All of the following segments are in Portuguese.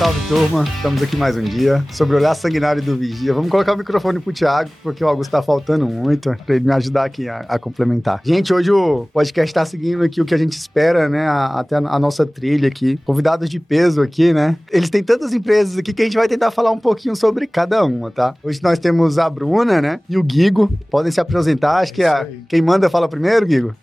salve turma, estamos aqui mais um dia sobre o olhar sanguinário do vigia. Vamos colocar o microfone pro Thiago, porque o Augusto tá faltando muito, pra ele me ajudar aqui a, a complementar. Gente, hoje o podcast tá seguindo aqui o que a gente espera, né, a- até a, a nossa trilha aqui. Convidados de peso aqui, né? Eles têm tantas empresas aqui que a gente vai tentar falar um pouquinho sobre cada uma, tá? Hoje nós temos a Bruna, né, e o Guigo. Podem se apresentar, acho que a, quem manda fala primeiro, Guigo?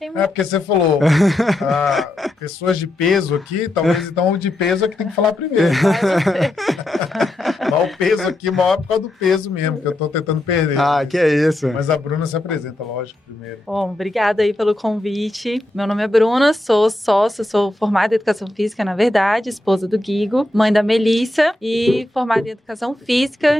É porque você falou, ah, pessoas de peso aqui, talvez então o de peso é que tem que falar primeiro. ハハハハ! Mas o peso aqui maior por causa do peso mesmo, que eu tô tentando perder. Ah, que é isso. Mas a Bruna se apresenta, lógico, primeiro. Bom, obrigada aí pelo convite. Meu nome é Bruna, sou sócia, sou formada em Educação Física, na verdade, esposa do Guigo, mãe da Melissa e formada em Educação Física,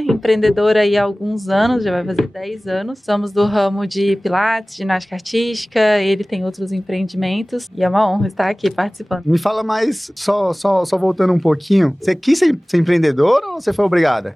empreendedora aí há alguns anos, já vai fazer 10 anos. Somos do ramo de Pilates, ginástica artística, ele tem outros empreendimentos e é uma honra estar aqui participando. Me fala mais, só, só, só voltando um pouquinho. Você quis ser, ser empreendedora ou você foi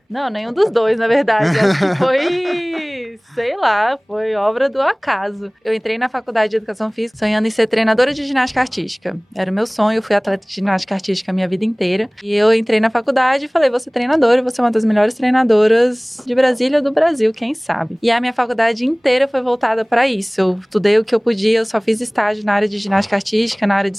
Não, nenhum dos dois, na verdade. Acho que foi, sei lá, foi obra do acaso. Eu entrei na faculdade de Educação Física sonhando em ser treinadora de ginástica artística. Era o meu sonho, eu fui atleta de ginástica artística a minha vida inteira. E eu entrei na faculdade e falei, vou ser treinadora, vou ser uma das melhores treinadoras de Brasília do Brasil, quem sabe. E a minha faculdade inteira foi voltada para isso. Eu estudei o que eu podia, eu só fiz estágio na área de ginástica artística, na área de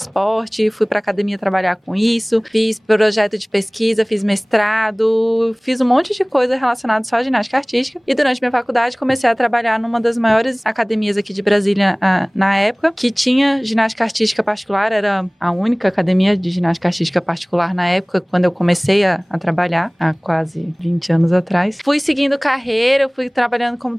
esporte, fui para academia trabalhar com isso, fiz projeto de pesquisa, fiz mestrado, fiz um monte de coisa relacionada só à ginástica artística. E durante minha faculdade comecei a trabalhar numa das maiores academias aqui de Brasília ah, na época, que tinha ginástica artística particular, era a única academia de ginástica artística particular na época, quando eu comecei a, a trabalhar, há quase 20 anos atrás. Fui seguindo carreira, fui trabalhando como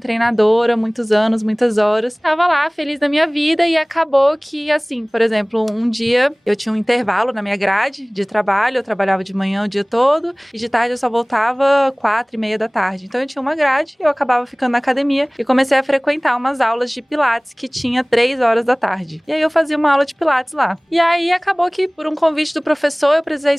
treinadora, muitos anos, muitas horas. Tava lá, feliz da minha vida, e acabou que, assim, por exemplo, um dia eu tinha um intervalo na minha grade de trabalho, eu trabalhava de manhã o dia todo, e de tarde eu só voltava quatro e meia da tarde. Então eu tinha uma grade, eu acabava ficando na academia e comecei a frequentar umas aulas de pilates que tinha três horas da tarde. E aí eu fazia uma aula de pilates lá. E aí acabou que por um convite do professor eu precisei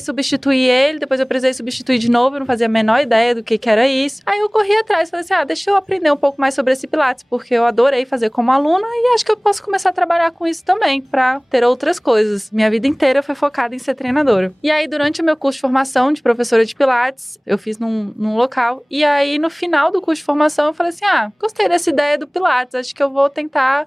substituir ele, depois eu precisei substituir de novo, eu não fazia a menor ideia do que que era isso. Aí eu corri atrás, falei assim: "Ah, deixa eu aprender um pouco mais sobre esse pilates, porque eu adorei fazer como aluna e acho que eu posso começar a trabalhar com isso também para ter outras coisas". Minha vida inteira foi focada em ser treinadora. E aí durante o meu curso de formação de professora de pilates, eu fiz num, num local e aí no final do curso de formação eu falei assim: "Ah, gostei dessa ideia do pilates, acho que eu vou tentar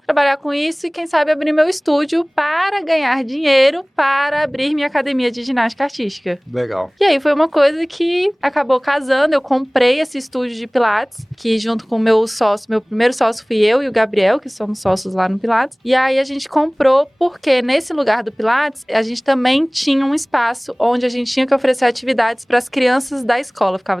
trabalhar com isso e quem sabe abrir meu estúdio para ganhar dinheiro para abrir minha academia de ginástica artística". Legal. E aí foi uma coisa que acabou casando. Eu comprei esse estúdio de Pilates, que junto com o meu sócio, meu primeiro sócio fui eu e o Gabriel, que somos sócios lá no Pilates. E aí a gente comprou porque nesse lugar do Pilates, a gente também tinha um espaço onde a gente tinha que oferecer atividades para as crianças da escola. Ficava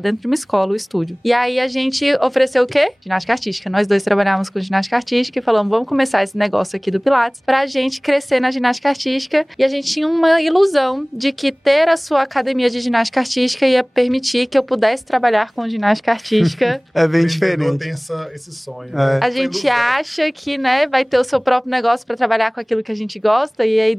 dentro de uma escola o estúdio. E aí a gente ofereceu o quê? Ginástica artística. Nós dois trabalhávamos com ginástica artística e falamos, vamos começar esse negócio aqui do Pilates pra gente crescer na ginástica artística. E a gente tinha uma ilusão de que ter a sua academia de ginástica artística ia permitir que eu pudesse trabalhar com ginástica artística. É bem diferente. tem essa, esse sonho. É. né? A gente ilusão. acha que, né, vai ter o seu próprio negócio pra trabalhar com aquilo que a gente gosta e aí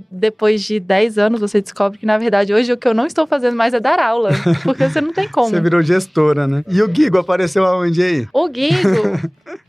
depois de 10 anos você descobre que na verdade hoje o que eu não estou fazendo mais é dar aula, porque você não tem como. Você virou gestora, né? E o Guigo apareceu aonde aí? O Guigo,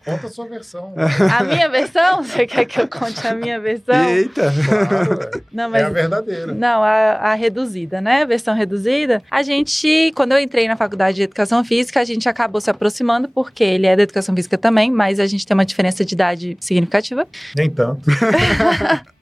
Conta a sua versão. a minha versão, você quer que eu conte a minha versão? Eita! Claro, é. Não, é mas a verdadeira. Não, a, a reduzida, né? A versão reduzida. A gente, quando eu entrei na faculdade de educação física, a gente acabou se aproximando, porque ele é da educação física também, mas a gente tem uma diferença de idade significativa. Nem tanto.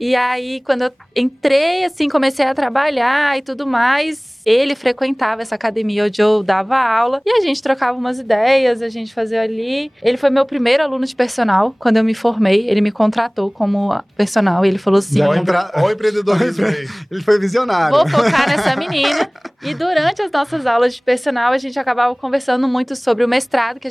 E aí, quando eu entrei, assim, comecei a trabalhar e tudo mais, ele frequentava essa academia onde eu dava aula e a gente trocava umas ideias, a gente fazia ali. Ele foi meu primeiro aluno de personal quando eu me formei. Ele me contratou como personal e ele falou assim: olha o empreendedorismo aí. Ele foi visionário. Vou focar nessa menina. E durante as nossas aulas de personal, a gente acabava conversando muito sobre o mestrado, que a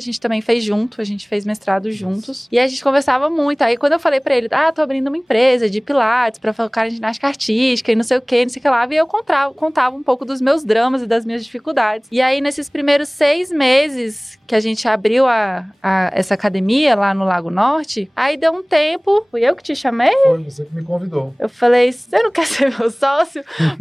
gente também fez junto. A gente fez mestrado juntos. E a gente conversava muito. Aí quando eu falei pra ele, ah, tô abrindo uma empresa de pilates pra focar em ginástica artística e não sei o que, não sei o que lá. E eu contava, contava um pouco dos meus dramas e das minhas dificuldades. E aí, nesses primeiros seis meses que a gente abriu a, a- essa academia lá no Lago Norte. Aí deu um tempo, fui eu que te chamei. Foi você que me convidou. Eu falei, você não quer ser meu sócio?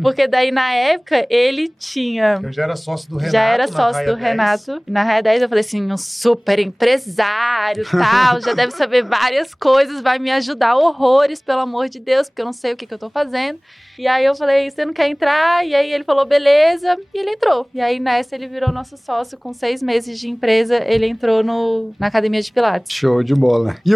Porque daí na época ele tinha. Eu já era sócio do Renato. já era sócio do 10. Renato. Na Raia 10 eu falei assim, um super empresário tal, já deve saber várias coisas, vai me ajudar horrores, pelo amor de Deus, porque eu não sei o que, que eu tô fazendo. E aí eu falei, você não quer entrar? E aí ele falou, beleza, e ele entrou. E aí nessa ele virou nosso sócio, com seis meses de empresa, ele entrou no, na academia de Pilates. Show de bola. E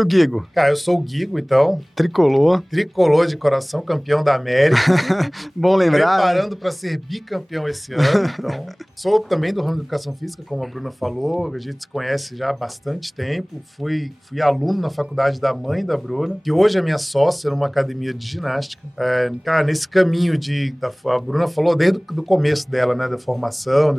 o Gigo? Cara, eu sou o Guigo, então, Tricolor. tricolor de coração, campeão da América, Bom lembrar. né? preparando para ser bicampeão esse ano. Então, sou também do ramo de educação física, como a Bruna falou, a gente se conhece já há bastante tempo. Fui, fui aluno na faculdade da mãe da Bruna, que hoje é minha sócia numa academia de ginástica. É, cara, nesse caminho de. A Bruna falou desde o do começo dela, né, da formação, da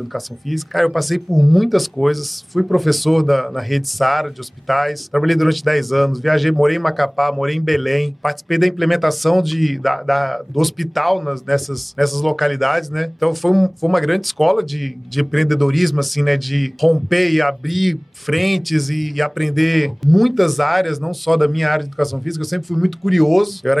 educação física. Cara, eu passei por muitas coisas. Fui professor da, na rede Sara de hospitais, trabalhei durante 10 anos, viajei, morei em Macapá, morei em Belém, participei da implementação de, da, da- do hospital nas- nessas, nessas localidades, né? Então foi, um- foi uma grande escola de, de empreendedorismo, assim, né? De romper e abrir frentes e, e aprender muitas áreas, não só da minha área de educação física. Eu sempre fui muito curioso. Eu era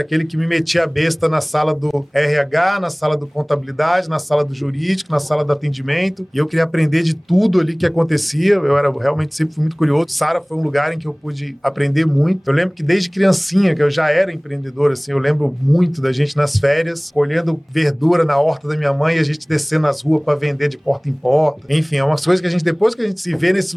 aquele que me metia a besta na sala do RH, na sala do contabilidade, na sala do jurídico, na sala do atendimento. E eu queria aprender de tudo ali que acontecia. Eu era realmente sempre fui muito curioso. Sara foi um lugar em que eu pude aprender muito. Eu lembro que desde criancinha, que eu já era empreendedor, assim, eu lembro muito da gente nas férias, colhendo verdura na horta da minha mãe e a gente descendo nas ruas para vender de porta em porta. Enfim, é umas coisas que a gente, depois que a gente se vê nesse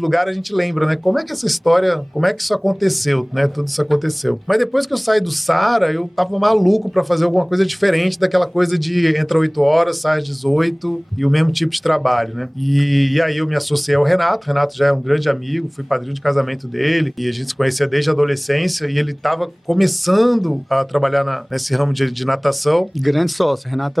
lugar, a gente lembra, né? Como é que essa história, como é que isso aconteceu, né? Tudo isso aconteceu. Mas depois que eu saí do Sara, eu tava maluco para fazer alguma coisa diferente daquela coisa de entra 8 horas, sai às 18 e o mesmo tipo de trabalho, né? E, e aí eu me associei ao Renato. O Renato já é um grande amigo, fui padrinho de casamento dele e a gente se conhecia desde a adolescência e ele tava começando a trabalhar na- nesse ramo de, de natação. Grande sócio. Renato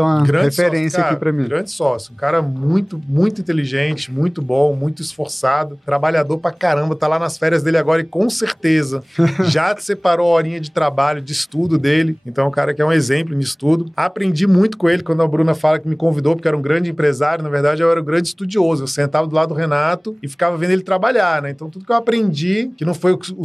é uma Grande referência sócio, cara, aqui pra mim. Grande sócio. Um cara muito, muito inteligente, muito bom, muito esforçado, trabalhador pra caramba. Tá lá nas férias dele agora e com certeza já separou a horinha de trabalho, de estudo dele. Então é um cara que é um exemplo em estudo. Aprendi muito com ele quando a Bruna fala que me convidou, porque era um grande empresário. Na verdade, eu era um grande estudioso. Eu sentava do lado do Renato e ficava vendo ele trabalhar, né? Então tudo que eu aprendi, que não foi o, o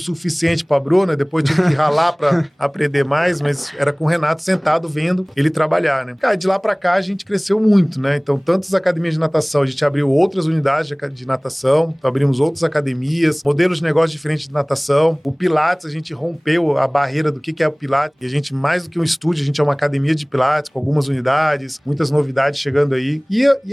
suficiente pra Bruna, depois tive que ralar pra aprender mais, mas era com o Renato sentado vendo ele trabalhar, né? Cara, de lá pra cá a gente cresceu muito, né? Então, tantas academias de natação, a gente abriu outras unidades de, natação, então abrimos outras academias, modelos de negócio diferentes de natação. O Pilates, a gente rompeu a barreira do que é o Pilates, e a gente, mais do que um estúdio, a gente é uma academia de Pilates, com algumas unidades, muitas novidades chegando aí. E, e,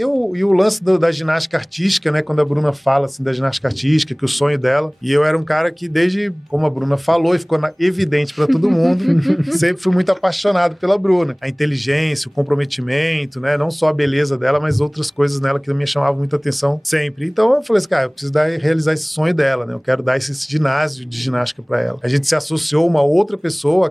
eu- e o lance do- da ginástica artística, né? Quando a Bruna fala assim da ginástica artística, que o sonho dela, e eu era um cara que desde, como a Bruna falou, e ficou na- evidente para todo mundo, sempre fui muito apaixonado pela Bruna. A inteligência, o comprometimento, né? Não só a beleza dela, mas outras coisas nela que me chamavam muita atenção sempre. Então eu falei assim, cara, eu preciso dar, realizar esse sonho dela, né? Eu quero dar esse ginásio de ginástica para ela. A gente se associou uma outra pessoa, a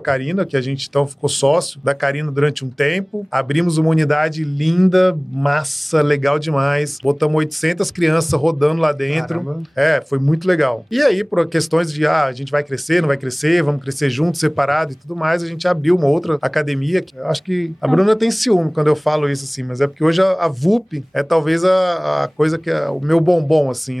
Karina, que a gente então ficou sócio da Karina durante um tempo. Abrimos uma unidade linda, massa, legal demais. Botamos 800 crianças rodando lá dentro. Caramba. É, foi muito legal. E aí, por questões de, ah, a gente vai crescer, não vai crescer, vamos crescer junto, separado e tudo mais, a gente abriu uma outra academia. Que eu acho que a Bruna tem ciúme quando eu falo isso, assim, mas é porque hoje a, a VUP é talvez a, a coisa que é o meu bombom, assim,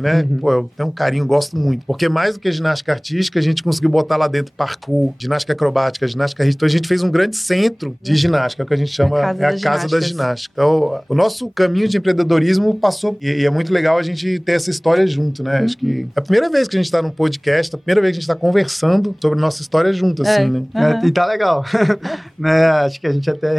né? Uhum. Pô, eu tenho um carinho, gosto muito. Porque mais do que ginástica artística, a gente conseguiu botar lá dentro parkour, ginástica acrobática, ginástica rítmica. Então a gente fez um grande centro de ginástica, é o que a gente chama, A casa é a casa da ginástica. Então, o nosso caminho de empreendedorismo passou. E, e é muito legal a gente ter essa história junto, né? Acho que é a primeira vez que a gente está num podcast, a primeira vez que a gente está conversando sobre nossa história junto, assim, É. né? É, Aham. e tá legal. né? Acho que a gente até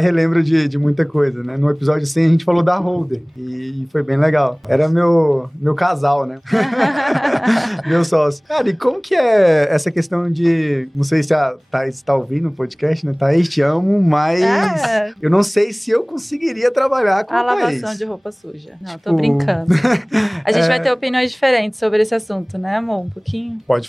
relembra de, de muita coisa, né? No episódio 100 a gente falou da Holder e foi bem legal. Era meu, meu casal, né? meu sócio. Cara, e como que é essa questão de... Não sei se a Thaís tá ouvindo o podcast, né? Thaís, te amo, mas... É, Eu não sei se eu conseguiria trabalhar com a a Thaís. lavação de roupa suja. Não, tô Tipo, brincando. A gente é. vai ter opiniões diferentes sobre esse assunto, né, amor? Um pouquinho. Pode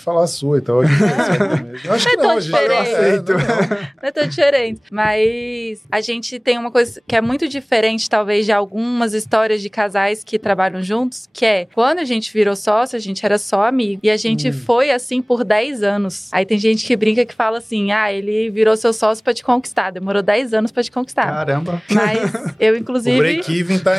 falar a sua, então. Eu acho que Não é tão não, diferente. É, Aceito. não, não. Não é tão diferente. Mas a gente tem uma coisa que é muito diferente, talvez, de algumas histórias de casais que trabalham juntos, que é quando a gente virou sócio, a gente era só amigo. E a gente Hum. foi assim por 10 anos. Aí tem gente que brinca que fala assim: ah, ele virou seu sócio pra te conquistar. Demorou 10 anos pra te conquistar. Caramba. Mas eu, O inclusive. break-even tá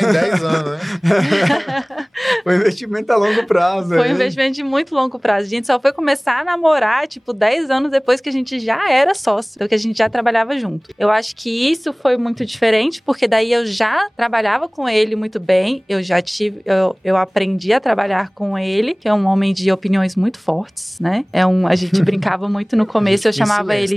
em 10 anos, né? Foi um investimento a longo prazo. Foi um né? investimento de muito longo frase. A gente só foi começar a namorar, tipo, 10 anos depois que a gente já era sócio, então que a gente já trabalhava junto. Eu acho que isso foi muito diferente, porque daí eu já trabalhava com ele muito bem, eu já tive, eu, eu aprendi a trabalhar com ele, que é um homem de opiniões muito fortes, né? É um, a gente brincava muito no começo, eu chamava ele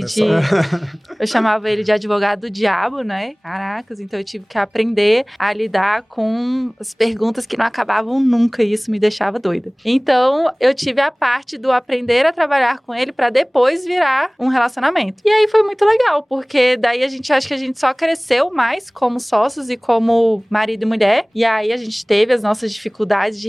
né, de eu chamava ele de advogado do diabo, né? Caracas, então eu tive que aprender a lidar com as perguntas que não acabavam nunca e isso me deixava doida. Então, eu tive a parte do aprender a trabalhar com ele para depois virar um relacionamento. E aí foi muito legal, porque daí a gente acha que a gente só cresceu mais como sócios e como marido e mulher. E aí a gente teve as nossas dificuldades de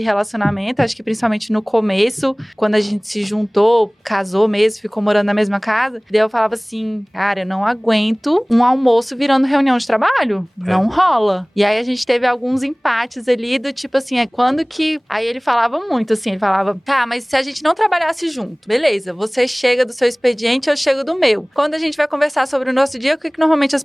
relacionamento, acho que principalmente no começo, quando a gente se juntou, casou mesmo, ficou morando na mesma casa. Daí eu falava assim, cara, eu não aguento um almoço virando reunião de trabalho. Não rola. E aí a gente teve alguns empates ali do tipo assim, é quando que. Aí ele falava muito assim, ele falava, tá, mas se a gente não trabalhasse junto, beleza, você chega do seu expediente, eu chego do meu. Quando a gente vai conversar sobre o nosso dia, o que, que normalmente as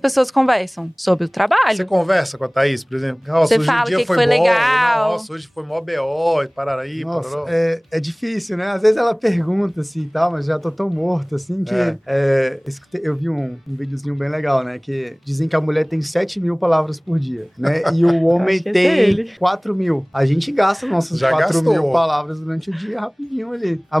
pessoas conversam? Sobre o trabalho. Você conversa com a Thaís, por exemplo? Nossa, Você hoje fala o dia que foi, foi bom, legal. Nossa, hoje foi mó BO, e pararaí, Nossa, é, é difícil, né? Às vezes ela pergunta assim e tal, mas já tô tão morto assim que. É. é, escutei- eu vi um, um videozinho bem legal, né? Que dizem que a mulher tem 7 mil palavras por dia, né? E o homem é tem ele. 4 mil. A gente gasta nossas Já 4 gastou. mil palavras durante o dia rapidinho ali. A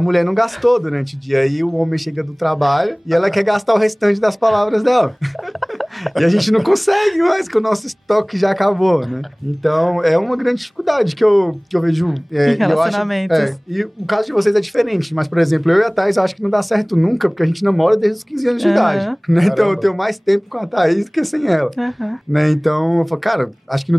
mulher não gastou durante o dia. Aí o homem chega do trabalho e ela quer gastar o restante das palavras dela. E a gente não consegue mais, que o nosso estoque já acabou, né? Então, é uma grande dificuldade que eu, que eu vejo. É, Em e eu acho- relacionamentos. é, e o caso de vocês é diferente, mas, por exemplo, eu e a Thaís eu acho que não dá certo nunca, porque a gente namora desde os 15 anos de idade. né? Então, eu tenho mais tempo com a Thaís do que sem ela. Aham. Né? Então, eu falo, cara, acho que não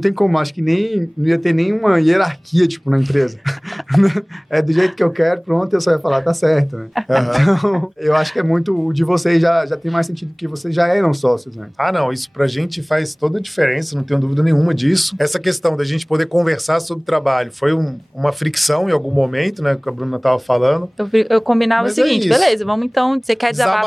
tem como, acho que nem não ia ter nenhuma hierarquia, tipo, na empresa. é do jeito que eu quero, pronto, eu só ia falar, tá certo, né? Aham. Então, eu acho que é muito, o de vocês já, já tem mais sentido que vocês já eram sócios, né? Ah, não, isso pra gente faz toda a diferença, não tenho dúvida nenhuma disso. Essa questão da gente poder conversar sobre trabalho foi um- uma fricção em algum momento, né, que a Bruna tava falando. Eu, eu combinava Mas o é seguinte, isso. beleza, vamos então. Você quer desabafar,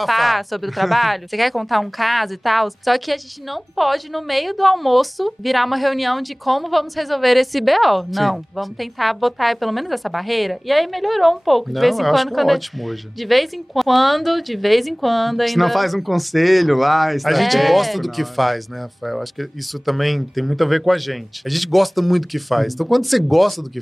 Desabafar. sobre o trabalho? Você quer contar um caso e tal? Só que a gente não pode, no meio do almoço, virar uma reunião de como vamos resolver esse BO. Não, vamos tentar botar pelo menos essa barreira. E aí melhorou um pouco. De Não, vez em quando, é quando a- ótimo hoje. de vez em quando, de vez em quando ainda. Se não faz um conselho lá, A gente É. gosta do Não, que é. faz, né, Rafael? Acho que isso também tem muito a ver com a gente. A gente gosta muito do que faz. Então, quando você gosta do que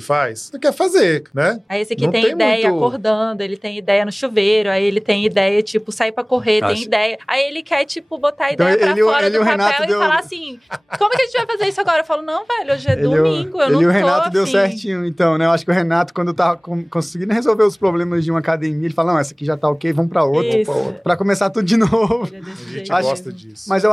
faz, você quer fazer, né? Aí esse aqui Não tem, tem ideia muito- acordando, ele tem ideia no chuveiro, aí ele tem ideia, tipo, sair pra correr, tem Acho- ideia. Aí ele quer, tipo, botar a Então, ideia pra ele fora ele do o papel e deu- falar assim: como que a gente vai fazer isso agora? Eu falo, não, velho, hoje é Ele domingo, eu ele não e o Renato deu afim. certinho, então, né? Eu acho que o Renato, quando tava com- conseguindo resolver os problemas de uma academia, ele fala: não, essa aqui já tá ok, vamos pra outra. Isso. pra outra. Pra começar tudo de novo. Ele A gente Acho- gosta disso. Mas eu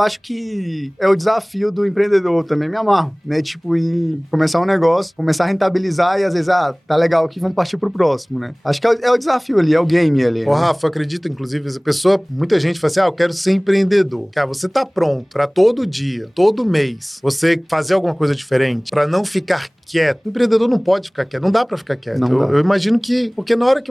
acho que é o desafio do empreendedor também, me amarro, né? Tipo, em começar um negócio, começar a rentabilizar e às vezes, ah, tá legal aqui, vamos partir pro próximo, né? Acho que é o, é o desafio ali, é o game ali. Ô, né? Rafa, acredito, inclusive, essa pessoa, muita gente fala assim: ah, eu quero ser empreendedor. Cara, você tá pronto pra todo dia, todo mês, você fazer alguma coisa diferente, pra não ficar quieto. O empreendedor não pode ficar quieto, não dá pra ficar quieto. Não eu, dá. eu imagino que, porque na hora que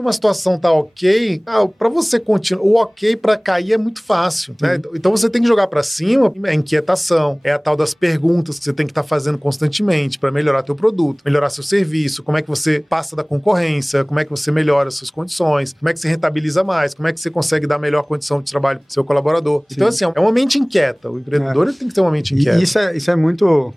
uma situação tá ok, ah, pra você continuar, o ok pra cair é muito fácil, né? Sim. Então você tem que jogar pra cima, é inquietação, é a tal das perguntas que você tem que estar fazendo constantemente pra melhorar teu produto, melhorar seu serviço, como é que você passa da concorrência, como é que você melhora suas condições, como é que você rentabiliza mais, como é que você consegue dar melhor condição de trabalho pro seu colaborador. Sim. Então, assim, é uma mente inquieta. O empreendedor ele tem que ter uma mente E inquieta. isso é, isso é muito,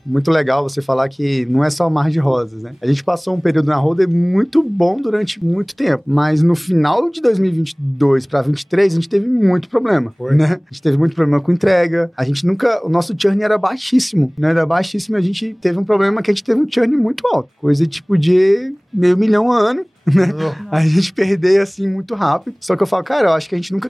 muito legal você falar que não é só mar de rosas, né? A gente passou um período na Roda muito bom durante muito tempo, mas no final de 2022 para 2023 a gente teve muito problema, Foi. né? A gente teve muito problema com entrega, a gente nunca, o nosso churn era baixíssimo, né? Era baixíssimo, a gente teve um problema que a gente teve um churn muito alto, coisa tipo de meio milhão a ano, a gente perder assim muito rápido. Só que eu falo, cara, eu acho que a gente nunca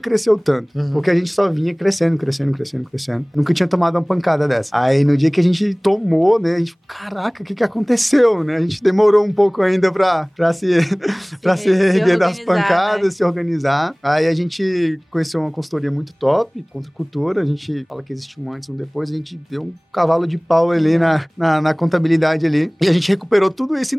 cresceu tanto. Uhum. Porque a gente só vinha crescendo, crescendo, crescendo, crescendo. Nunca tinha tomado uma pancada dessa. Aí no dia que a gente tomou, né, a gente, caraca, o que que aconteceu, né? A gente demorou um pouco ainda pra, pra se, pra se se reerguer das organizar, pancadas, né? se organizar. Aí a gente conheceu uma consultoria muito top, contra cultura. A gente fala que existe um antes e um depois. A gente deu um cavalo de pau ali na, na, na contabilidade ali. E a gente recuperou tudo isso em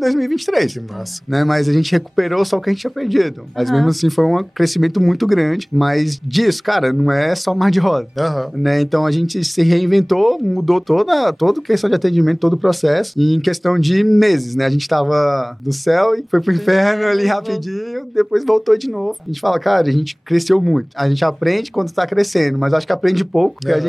2023 Que massa. né? Mas a gente recuperou só o que a gente tinha perdido. Mas Aham. mesmo assim foi um crescimento muito grande. Mas disso, cara, não é só mar de rosa. Aham. Né? Então a gente se reinventou, mudou toda, toda a questão de atendimento, todo o processo. E em questão de meses, né? A gente tava do céu e foi pro inferno ali inferno, rapidinho, depois voltou de novo. A gente fala, cara, a gente cresceu muito. A gente aprende quando tá crescendo, mas acho que aprende pouco, porque a Aham.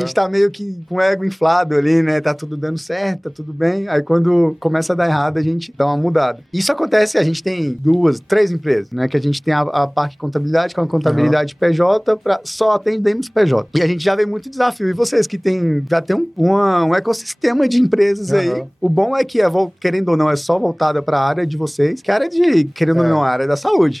gente tá meio que com o ego inflado ali, né? Tá tudo dando certo, tá tudo bem. Aí quando começa a dar errado, a gente dá uma mudada. Isso acontece, a gente tem duas, três empresas, né? Que a gente tem a, a parte contabilidade, que é uma contabilidade PJ, pra, só atendemos PJ. E a gente já vê muito desafio. E vocês que tem, já tem um, uma- um ecossistema de empresas aí. Aham. O bom é que, é, querendo ou não, é só voltada pra área de vocês, que é a área de, querendo ou É. não, a área da saúde.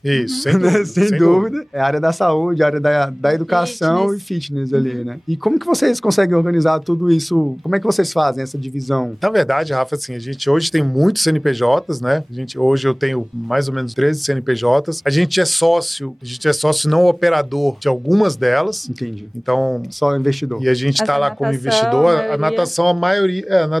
Isso, sem Né? dúvida. Sem, dúvida. É a área da saúde, a área da, da educação Fitness. e fitness ali, né? E como que vocês conseguem organizar tudo isso? Como é que vocês fazem essa divisão? Na verdade, Rafa, assim, a gente hoje tem muitos CNPJs, né? A gente, hoje eu tenho mais ou menos 13 CNPJs. A gente é sócio, a gente é sócio não operador de algumas delas. Entendi. Então, Só investidor. e a gente está lá como natação, investidor. a A, natação, a maioria, é, na,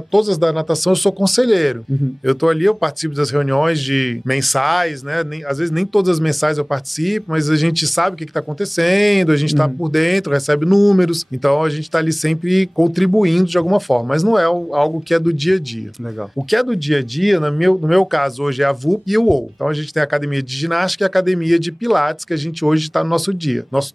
todas as da natação eu sou conselheiro. Uhum. Eu tô ali, eu participo das reuniões de mensais, né? Nem- às vezes nem todas as mensais eu participo, mas a gente sabe o que, que tá acontecendo, a gente tá Uhum. por dentro, recebe números, então a gente tá ali sempre contribuindo de alguma forma, mas não é o- algo que é do dia a dia. Legal. O que é do dia a dia, no meu, no meu caso, hoje é a VUP e o OU. Então a gente tem a academia de ginástica e a academia de pilates, que a gente hoje está no nosso dia, nosso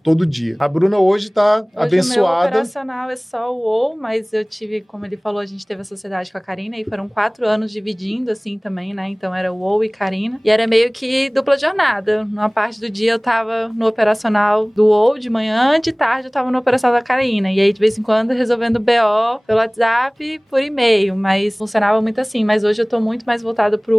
todo dia. A Bruna hoje está Hoje o meu abençoada. operacional é só o OU, mas eu tive, como ele falou, a gente teve a sociedade com a Karina e foram quatro anos dividindo assim também, né? Então era o OU e Karina. E era meio que dupla jornada. Numa parte do dia eu tava no operacional do OU de manhã, de tarde eu tava no operacional da Karina. E aí de vez em quando resolvendo BO pelo WhatsApp, por e-mail, mas funcionava muito assim. Mas hoje eu tô muito mais voltada pro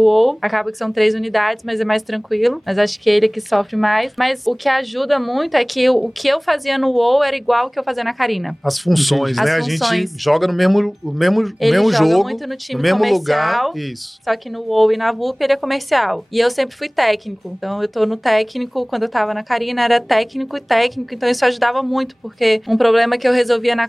OU. Acaba que são três unidades, mas é mais tranquilo. Mas acho que ele é que sofre mais. Mas o que ajuda muito é que o, que eu fazia no OU era igual o que eu fazia na Karina. As funções, né? As a funções. gente joga no mesmo, o mesmo, Ele mesmo jogo, muito no time no mesmo lugar. Isso. Só que no WoW e na VUP ele é comercial. E eu sempre fui técnico. Então eu tô no técnico, quando eu tava na Karina era técnico e técnico. Então isso ajudava muito, porque um problema que eu resolvia na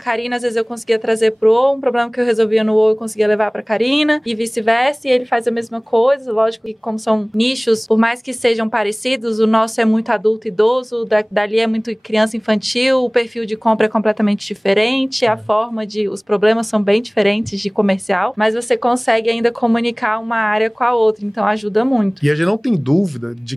Karina, às vezes eu conseguia trazer pro WoW, um problema que eu resolvia no WoW eu conseguia levar pra Karina e vice-versa. E ele faz a mesma coisa. Lógico que como são nichos, por mais que sejam parecidos, o nosso é muito adulto e idoso, da, dali é muito criança infantil, o perfil de compra é completamente diferente, a forma de. Os problemas são bem diferentes de comercial, mas você consegue ainda comunicar uma área com a outra, então ajuda muito. E a gente não tem dúvida de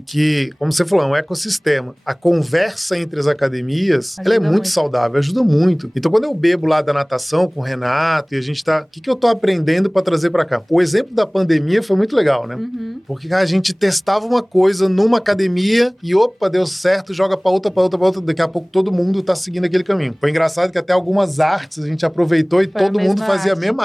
que, como você falou, é um ecossistema. A conversa entre as academias, ela é Ajuda muito, muito. saudável, ajuda muito. Então, quando eu bebo lá da natação com o Renato e a gente tá. O que, que eu tô aprendendo para trazer para cá? O exemplo da pandemia foi muito legal, né? Uhum. Porque a gente testava uma coisa numa academia e opa, deu certo, joga pra outra, pra outra, pra outra. Daqui a pouco todo mundo tá seguindo aquele caminho. Foi engraçado que até algumas artes a gente aproveitou e Foi todo mundo fazia arte. a mesma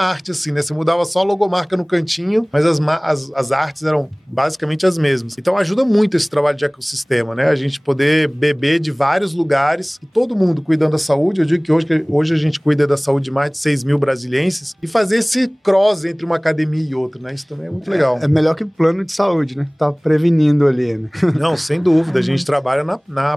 arte, assim, né? Você mudava só a logomarca no cantinho, mas as, as, as artes eram basicamente as mesmas. Então ajuda muito esse trabalho de ecossistema, né? A gente poder beber de vários lugares e todo mundo cuidando da saúde. Eu digo que hoje, hoje a gente cuida da saúde de mais de 6 mil brasilienses e fazer esse cross entre uma academia e outra, né? Isso também é muito legal. É melhor que plano de saúde, né? Tá prevenindo ali, né? Não, sem dúvida. A gente trabalha na, na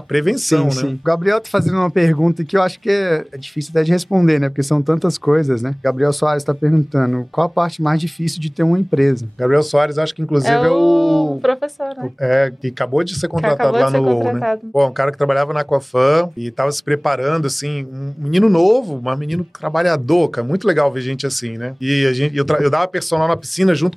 prevenção, né? O Gabriel tá fazendo uma pergunta que eu acho que é, é difícil até de responder, né? Porque são tantas coisas, né? Gabriel Soares tá perguntando qual a parte mais difícil de ter uma empresa. Gabriel Soares, acho que inclusive É é o o. professor, né? É, que acabou de ser contratado acabou lá de ser no UOL, né? contratado. Pô, um cara que trabalhava na Aquafan e tava se preparando, assim, um menino novo, um menino trabalhador, cara. Muito legal ver gente assim, né? E a gente, eu, tra- eu dava personal na piscina junto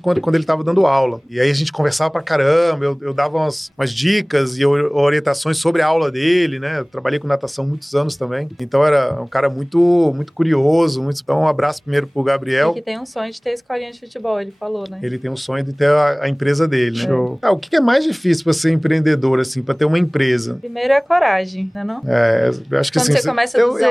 quando, quando ele tava dando aula. E aí a gente conversava pra caramba, eu, eu dava umas, umas dicas e orientações sobre a aula dele, né? Eu trabalhei com natação muitos anos também. Então era um cara muito, muito curioso. Muito... Então um abraço primeiro pro E Gabriel. que tem um sonho de ter escolinha de futebol, ele falou, né? Ele tem o sonho de ter a, a empresa dele, né? Ah, o que é mais difícil pra ser empreendedor, assim, pra ter uma empresa? Primeiro é a coragem, né não? É, eu acho que Quando assim. você começa eu- do eu-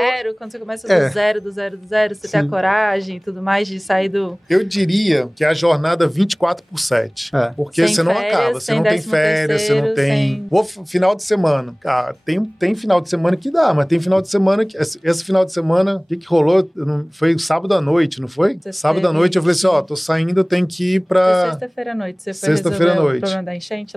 zero, quando você começa É. do zero, do zero, do zero, você tem Sim. a coragem e tudo mais de sair do. Eu diria que é a jornada 24 por 7. É. Porque Sem você não férias, acaba, você não tem décimo férias, você não terceiro, tem. Vou final de semana. Cara, tem, tem final de semana que dá, mas tem final de semana que. Esse, esse final de semana, o que, que rolou? Não- Foi sábado à noite, não foi? Você sábado à noite eu falei assim: ó, tô saindo, eu tenho que ir pra. sexta-feira à noite. Você foi Sexta-feira à noite. o problema da enchente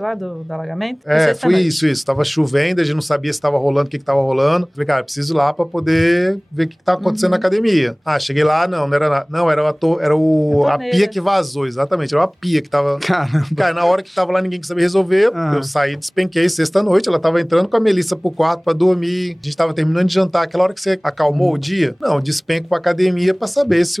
lá, do, do alagamento? É, foi noite. isso, isso. Tava chovendo, a gente não sabia se tava rolando, o que que tava rolando. Falei, cara, preciso ir lá pra poder ver o que que tá acontecendo Uhum. na academia. Ah, cheguei lá, não, não era nada. Não, era, a to- era o, A a pia que vazou, exatamente. Era uma pia que tava. Caramba. Cara, na hora que tava lá, ninguém sabia resolver. Ah. Eu saí, despenquei sexta-noite. Ela tava entrando com a Melissa pro quarto pra dormir. A gente tava terminando de jantar. Aquela hora que você acalmou o dia? Não, despenco pra academia pra saber se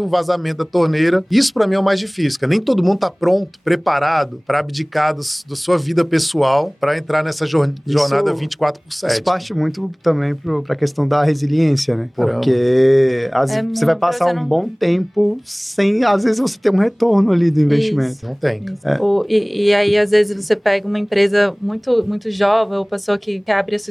o vazamento da torneira. Isso pra mim é o mais difícil, nem todo mundo tá pronto, preparado pra abdicar dos- da sua vida pessoal pra entrar nessa jor- jornada 24 por 7. Isso parte muito também pro, pra questão da resiliência, né? Porque às É você vai passar um não- bom tempo sem, às vezes, você ter um retorno ali do investimento. Não tem. Isso. É. O- e, e aí, às vezes, você pega uma empresa muito, muito jovem, ou pessoa que quer abrir a sua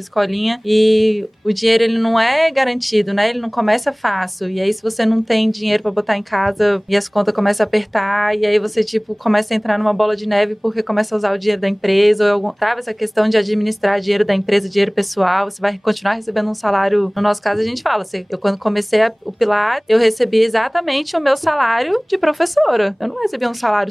escolinha, e o dinheiro ele não é garantido, né? Ele não começa fácil. E aí, se você não tem dinheiro para botar em casa e as contas começam a apertar, e aí você, tipo, começa a entrar numa bola de neve porque começa a usar o dinheiro da empresa, ou algum, sabe? Essa questão de administrar dinheiro da empresa, dinheiro pessoal, você vai continuar recebendo um salário. No nosso caso, a gente fala, assim, eu quando comecei a- o Pilar, eu recebi exatamente o meu salário de professora. Eu não recebia um salário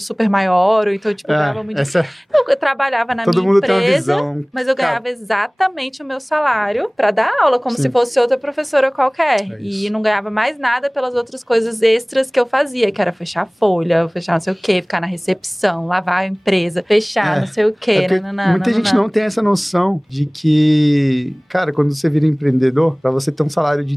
super maior, ou então, tipo, eu ganhava muito. essa, Eu, eu trabalhava na todo minha mundo tem uma empresa. visão. Mas eu Cara- ganhava exatamente o meu salário pra dar aula, como Sim. se fosse outra professora qualquer. É e não ganhava mais nada pelas outras coisas extras que eu fazia, que era fechar a folha, fechar não sei o quê, ficar na recepção, lavar a empresa, fechar É. não sei o É quê. nananã, muita gente não tem essa noção de que, cara, quando você vira empreendedor, pra você ter um salário de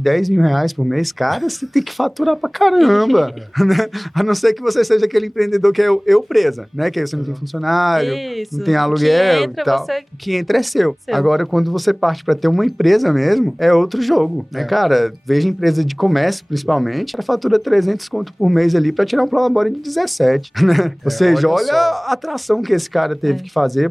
10 mil reais por mês, cara, você tem que faturar pra caramba. né? A não ser que você seja aquele empreendedor que é eu, eu presa, né? Que aí você não tem funcionário, Isso. não tem Que aluguel entra, e tal. você- o que entra é seu. Seu. Agora, quando você parte pra ter uma empresa mesmo, é outro jogo, né, É. cara? Veja empresa de comércio, principalmente, ela fatura 300 conto por mês ali pra tirar um prolabore de 17, né? Ou seja, olha olha, a atração que esse cara teve É. que fazer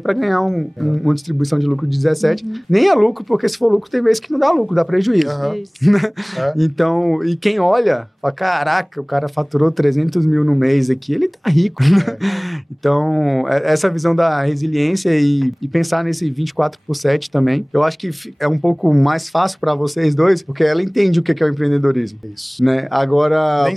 pra ganhar um- É. um- uma distribuição de lucro de 17. Uhum. Nem é lucro, porque se for lucro, tem vezes que não dá lucro, dá prejuízo. Aham. Isso. É. Então, e quem olha, fala, caraca, o cara faturou 300 mil no mês aqui, ele tá rico. então, é- essa visão da resiliência e, e pensar nesse 24 por 7 também, eu acho que é um pouco mais fácil para vocês dois, porque ela entende o que que é o empreendedorismo, Isso. né? Agora... Nem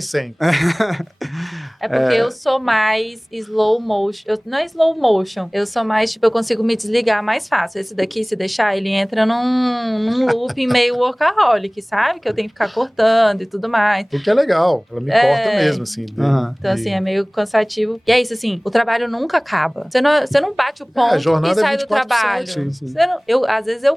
sempre. É porque eu sou mais slow motion. Eu, não é slow motion. Eu sou mais, tipo, eu consigo me desligar mais fácil. Esse daqui, se deixar, ele entra num, num looping meio workaholic, sabe? Que eu tenho que ficar cortando e tudo mais. O que é legal. Ela me É. corta mesmo, assim. de- Aham. Então, de- assim, é meio cansativo. E é isso, assim, o trabalho nunca acaba. Você não, você não bate o ponto É, a jornada e é sai do 24 por trabalho. 7, Sim, sim. Você não- eu, às vezes eu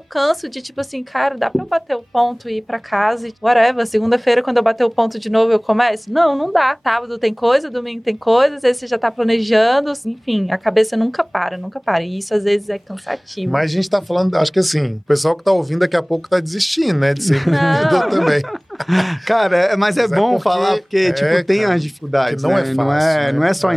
canso de, tipo assim, cara, dá pra eu bater o ponto e ir pra casa e whatever. Segunda-feira, quando eu bater o ponto de novo, eu começo? Não, não dá. Sábado tem coisa, domingo tem coisa, às vezes você já tá planejando. Enfim, a cabeça nunca para, nunca para. E isso, às vezes, é cansativo. Mas a gente tá falando, acho que assim, o pessoal que tá ouvindo daqui a pouco tá desistindo, né? De ser empreendedor também. Cara, é- mas é Mas é bom porque- falar, porque, é, tipo, tem cara, as dificuldades, não né? é não, fácil, é, né? não é só É.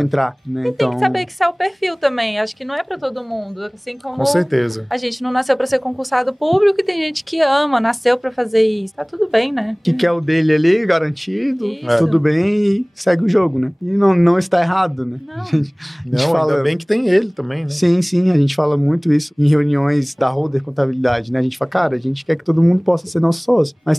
entrar, né? Tem que saber que isso é o perfil também. Acho que não é pra todo mundo. Assim como Com certeza. a gente não nasceu pra ser concursado público e tem gente que ama, nasceu pra fazer isso. Tá tudo bem, né? que quer o dele ali, garantido, Isso. tudo bem e segue o jogo, né? E não, não está errado, né? Não. Gente, Não, fala- ainda bem que tem ele também, né? Sim, sim, a gente fala muito isso em reuniões da Holder Contabilidade, né? A gente fala, cara, a gente quer que todo mundo possa ser nosso sócio, mas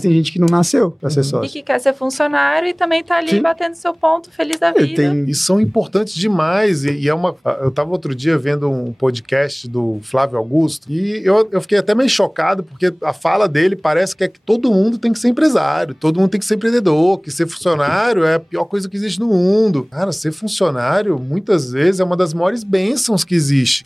tem gente que não nasceu pra ser Uhum. E sócio. que quer ser funcionário e também tá ali Sim. batendo seu ponto, feliz da É, vida. tem- E são importantes demais. E, e é uma. Eu tava outro dia vendo um podcast do Flávio Augusto e eu, eu fiquei até meio chocado, porque a fala dele parece que é que todo mundo tem que ser empresário, todo mundo tem que ser empreendedor, que ser funcionário é a pior coisa que existe no mundo. Cara, ser funcionário, muitas vezes, é uma das maiores bênçãos que existe.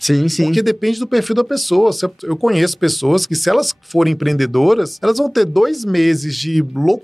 Sim, sim. Porque depende do perfil da pessoa. Eu conheço pessoas que, se elas forem empreendedoras, elas vão ter dois meses de loucura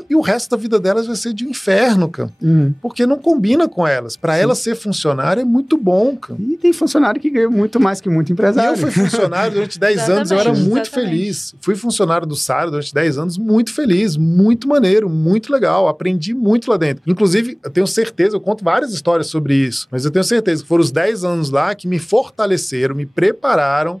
e o resto da vida delas vai ser de inferno, cara. Uhum. Porque não combina com elas. Pra Sim. ela ser funcionário é muito bom, cara. E tem funcionário que ganha muito mais que muito E empresário. eu fui funcionário durante 10 anos, eu era muito exatamente. feliz. Fui funcionário do Sara durante 10 anos, muito feliz, muito maneiro, muito legal. Aprendi muito lá dentro. Inclusive, eu tenho certeza, eu conto várias histórias sobre isso, mas eu tenho certeza que foram os 10 anos lá que me fortaleceram, me prepararam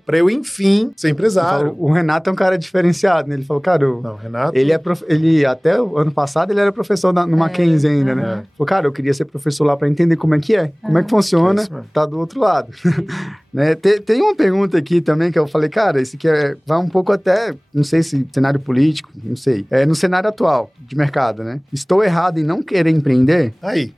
pra eu, enfim, ser empresário. falou, o Renato é um cara diferenciado, né? Ele falou, cara, eu- Não, Renato. ele é prof... ele até o ano passado ele era professor na, no É, Mackenzie ainda, né? aham. Falou, cara, eu queria ser professor lá pra entender como é que é, como é que É funciona, mesmo. tá do outro lado. né? Tem, tem uma pergunta aqui também que eu falei, cara, esse aqui é, vai um pouco até, não sei se cenário político, não sei. É no cenário atual de mercado, né? Estou errado em não querer empreender? Aí,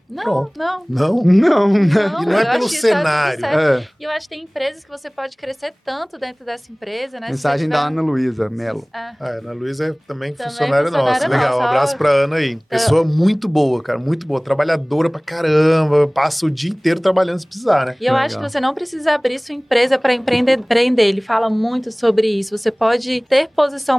Não, Pronto. não. não. Não, né? Não, E não é pelo tá cenário. É, E eu acho que tem empresas que você pode crescer tanto dentro dessa empresa, né? Mensagem você da tiver- Ana Luísa Melo. É. Ah, a Ana Luísa é também, Também funcionária nossa. Legal, um abraço pra Ana aí. Pessoa muito boa, cara, muito boa. Trabalhadora pra caramba, passa o dia inteiro trabalhando se precisar, né? E eu Legal. acho que você não precisa abrir sua empresa para empreender, empreender. Ele fala muito sobre isso. Você pode ter posição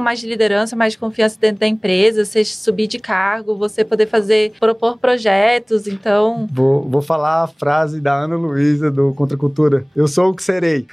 mais de liderança, mais de confiança dentro da empresa, você subir de cargo, você poder fazer, propor projetos. Então, Vou, vou falar a frase da Ana Luísa do Contra Cultura. Eu sou o que serei.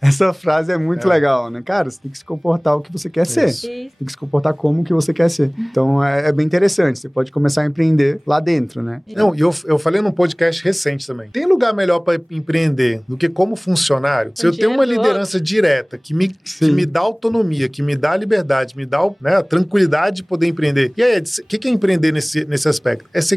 Essa frase é muito É. legal, né? Cara, você tem que se comportar o que você quer ser. Isso. isso. Tem que se comportar como que você quer ser. Então é, é bem interessante. Você pode começar a empreender lá dentro, né? Não, e eu, eu falei num podcast recente também. Tem lugar melhor para empreender do que como funcionário? Se eu tenho uma liderança direta que me, que me dá autonomia, que me dá liberdade, me dá né, a tranquilidade de poder empreender. E aí, o que que é empreender nesse, nesse aspecto? É ser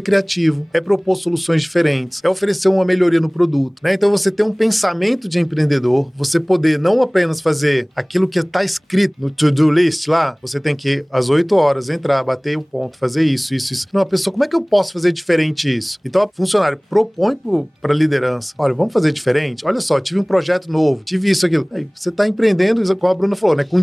criativo, é propor soluções diferentes, é oferecer uma melhoria no produto. Né? Então, você ter um pensamento de empreendedor, você poder não apenas fazer aquilo que está escrito no to-do list lá, você tem que, às 8 horas, entrar, bater o ponto, fazer isso, isso, isso. Não, a pessoa, como é que eu posso fazer diferente isso? Então, o funcionário propõe para a liderança: olha, vamos fazer diferente? Olha só, tive um projeto novo, tive isso, aquilo. Aí, você está empreendendo, como a Bruna falou, né? Com o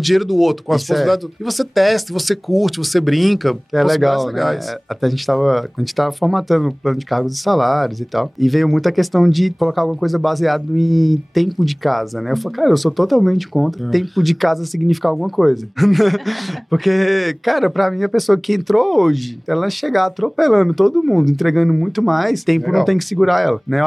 dinheiro do outro, com as é. possibilidades. do- E você testa, você curte, você brinca. É legal, né? É, Até a gente tava, a gente tava formatando o plano de cargos e salários e tal. E veio muita questão de colocar alguma coisa baseado em tempo de casa, né? Eu falei, cara, eu sou totalmente contra Hum. tempo de casa significar alguma coisa. Porque, cara, pra mim, a pessoa que entrou hoje, ela chegar atropelando todo mundo, entregando muito mais, tempo Legal. não tem que segurar ela, né? Eu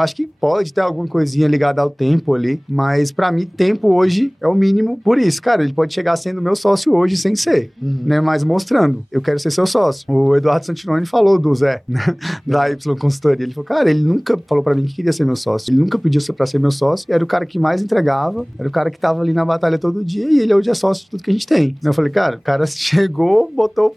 acho que pode ter alguma coisinha ligada ao tempo ali, mas pra mim, tempo hoje é o mínimo por isso. Cara, ele pode chegar sendo meu sócio hoje sem ser Uhum. né, mas mostrando, eu quero ser seu sócio. O Eduardo Santinoni falou do Zé, né, da Y Consultoria. Ele falou, cara, ele nunca falou pra mim que queria ser meu sócio. Ele nunca pediu pra ser meu sócio. Era o cara que mais entregava, era o cara que tava ali na batalha todo dia e ele hoje é sócio de tudo que a gente tem. Eu falei, cara, o cara chegou, botou,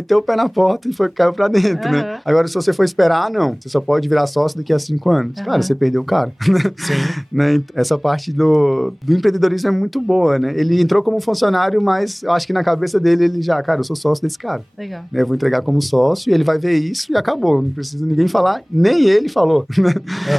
meteu o pé na porta e foi, caiu pra dentro, né? Aham. Agora, se você for esperar, não. Você só pode virar sócio daqui a cinco anos. Cara, Aham. você perdeu o cara Sim. né? Essa parte do, do empreendedorismo é muito boa, né? Ele entrou como funcionário, mas eu acho que na cabeça dele ele já, cara, eu sou sócio desse cara. Legal. né? Eu vou entregar como sócio e ele vai ver isso e acabou. Não precisa ninguém falar, nem ele falou, né?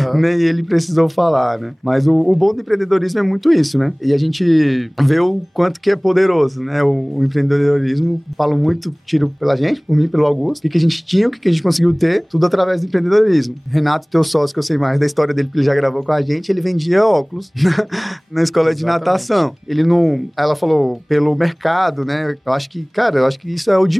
Aham. nem ele precisou falar, né? Mas o, o bom do empreendedorismo é muito isso, né? E a gente vê o quanto que é poderoso, né? O, o empreendedorismo, falo muito, tiro pela gente, por mim, pelo Augusto, o que, que a gente tinha, o que, que a gente conseguiu ter, tudo através do empreendedorismo. Renato, teu sócio, que eu sei mais da história dele, porque ele já gravou com a gente, ele vendia óculos na escola de Exatamente. natação. Ele não... Ela falou, pelo mercado, né? Eu acho que, cara, eu acho que isso é o de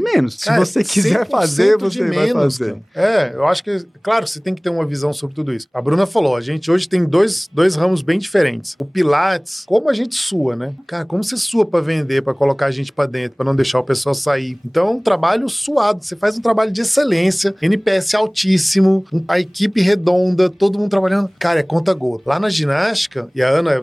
menos. Se você quiser 100% fazer, de você vai menos, fazer. cara. É, eu acho que, claro, você tem que ter uma visão sobre tudo isso. A Bruna falou, a gente hoje tem dois, dois ramos bem diferentes. O Pilates, como a gente sua, né? Cara, como você sua pra vender, pra colocar a gente pra dentro, pra não deixar o pessoal sair. Então é um trabalho suado, você faz um trabalho de excelência, NPS altíssimo, a equipe redonda, todo mundo trabalhando. Cara, é conta gota. Lá na ginástica, e a Ana é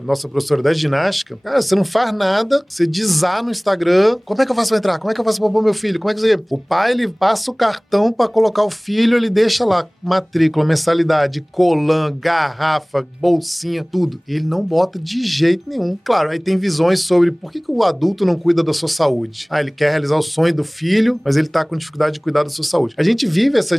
nossa professora da ginástica, cara, você não faz nada, você dizar no Instagram, como é que eu faço pra entrar? Como é que eu faço pra pôr meu filho? Como é que você... O pai, ele passa o cartão pra colocar o filho, ele deixa lá matrícula, mensalidade, colan, garrafa, bolsinha, tudo. Ele não bota de jeito nenhum. Claro, aí tem visões sobre por que, que o adulto não cuida da sua saúde. Ah, ele quer realizar o sonho do filho, mas ele tá com dificuldade de cuidar da sua saúde. A gente vive essa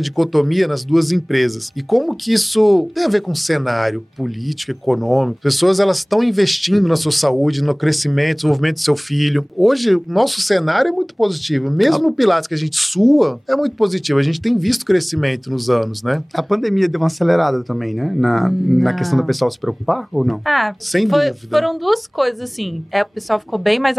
dicotomia nas duas empresas. E como que isso tem a ver com cenário político, econômico? Pessoas, elas estão investindo na sua saúde, no crescimento, desenvolvimento do seu filho. Hoje, o nosso cenário é muito positivo. Mesmo no Pilates que a gente sua, é muito positivo. A gente tem visto crescimento nos anos, né? A pandemia deu uma acelerada também, né? Na, na questão do pessoal se preocupar ou não? Ah, Sem Foi- dúvida. foram duas coisas, assim. É, o pessoal ficou bem mais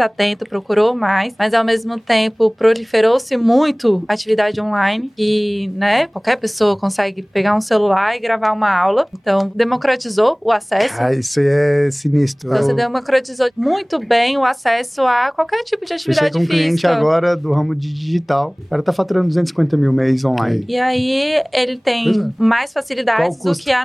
atento, procurou mais, mas ao mesmo tempo proliferou-se muito a atividade online e, né, qualquer pessoa consegue pegar um celular e gravar uma aula. Então, democratizou o acesso. Ah, isso aí é sinistro. Então, você democratizou muito bem o acesso a qualquer tipo de atividade com um cliente física. agora do ramo de digital. O cara tá faturando 250 mil mês online. E aí ele tem é. mais facilidades do que a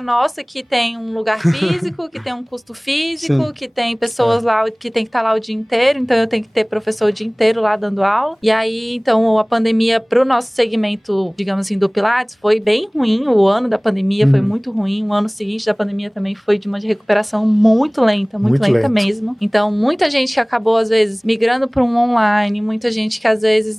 nossa, que tem um lugar físico, que tem um custo físico, Sim. que tem pessoas lá que tem que estar lá o dia inteiro, então eu tenho que ter professor o dia inteiro lá dando aula. E aí, então, a pandemia pro nosso segmento, digamos assim, do Pilates, foi bem ruim. O ano da pandemia foi Uhum. muito ruim. O ano seguinte da pandemia também foi de uma recuperação muito lenta, muito, Muito lenta lento. mesmo. Então, muita gente que acabou, às vezes, migrando para um online, muita gente que às vezes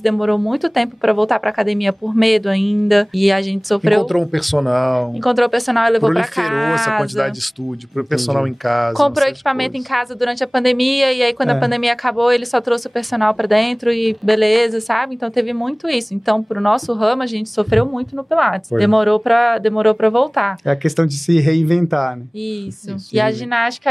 demorou muito tempo para voltar para academia por medo ainda. E a gente sofreu. Encontrou um personal. Encontrou o personal e levou pra casa. proliferou essa quantidade de estúdio, pro personal em casa. Comprou equipamento em casa durante a pandemia e aí quando É. a pandemia acabou, ele só trouxe o personal pra dentro e beleza, sabe? Então teve muito isso. Então, pro nosso ramo, a gente sofreu muito no Pilates. Foi. Demorou pra, demorou pra voltar. É a questão de se reinventar, né? Isso. Isso, E a sim. ginástica,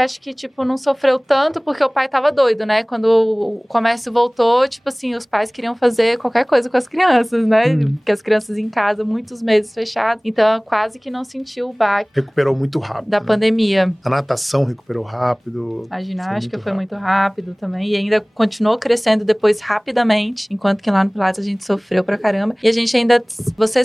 acho que, tipo, não sofreu tanto porque o pai tava doido, né? Quando o comércio voltou, tipo assim, os pais queriam fazer qualquer coisa com as crianças, né? Hum. Porque as crianças em casa, muitos meses fechados. Então, quase que não sentiu o baque Recuperou muito rápido. da né? pandemia. A natação recuperou rápido. A ginástica muito foi muito rápido também. E ainda continuou crescendo depois rapidamente. Enquanto que lá no Pilates a gente sofreu pra caramba. E a gente ainda. Você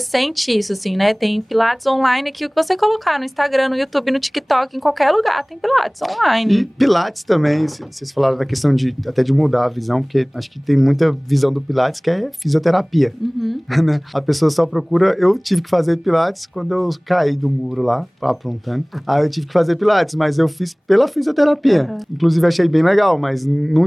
sente isso, assim, né? Tem Pilates online que o que você colocar no Instagram, no YouTube, no TikTok, em qualquer lugar tem Pilates E online. Pilates também, vocês falaram da questão de até de mudar a visão, porque acho que tem muita visão do Pilates que é fisioterapia, Uhum. né? A pessoa só procura. Eu tive que fazer Pilates quando eu caí do muro lá, aprontando. Aí eu tive que fazer Pilates, mas eu fiz pela fisioterapia. Uhum. Inclusive achei bem legal, mas não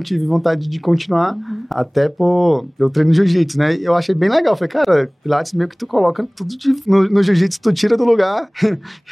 tive vontade de continuar. Uhum. Até por. Eu treino jiu-jitsu, né? E eu achei bem legal. Falei, cara, Pilates meio que tu coloca tudo de. No, no jiu-jitsu tu tira do lugar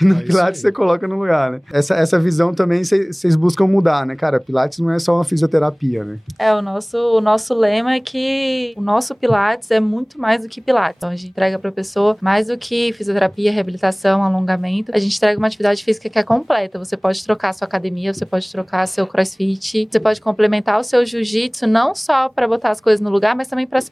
e no É Pilates você coloca no lugar, né? Essa, essa visão também vocês buscam mudar, né? Cara, Pilates não é só uma fisioterapia, né? É, o nosso, o nosso lema é que o nosso Pilates é muito mais do que Pilates. Então, a gente entrega para a pessoa mais do que fisioterapia, reabilitação, alongamento. A gente entrega uma atividade física que é completa. Você pode trocar sua academia, você pode trocar seu crossfit, você pode complementar o seu jiu-jitsu, não só para botar as coisas no lugar, mas também para se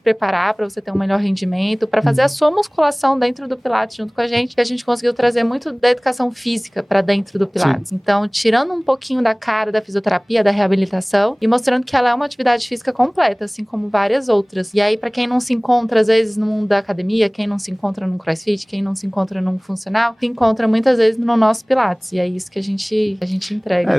preparar, para você ter um melhor rendimento, para fazer a sua musculação dentro do Pilates junto com a gente. Que a gente conseguiu trazer muito da educação física para dentro do Pilates. Então, tirando um pouquinho da cara da fisioterapia, da reabilitação e mostrando que ela é uma atividade física completa, assim como várias outras. E aí, para quem não se encontra, às vezes, no mundo da academia, quem não se encontra num crossfit, quem não se encontra num funcional, se encontra muitas vezes no nosso Pilates. E é isso que a gente, a gente entrega. É,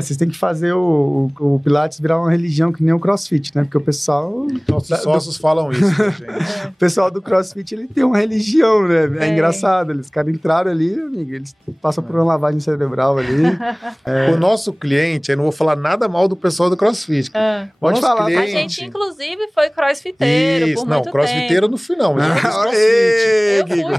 vocês têm que fazer o, o, o Pilates virar uma religião que nem o CrossFit, né? Porque o pessoal, Nossos sócios falam isso, né, gente? o pessoal do CrossFit ele tem uma religião, né? É, É. engraçado. Eles, caras entraram ali, amigo, eles passam por uma lavagem cerebral ali. O nosso cliente, eu não vou falar nada mal do pessoal do CrossFit. O Pode falar, tá? A cliente- gente, inclusive, foi crossfiteiro Isso, por não, muito crossfiteiro não fui não, mas eu crossfit. Ei, Eu fui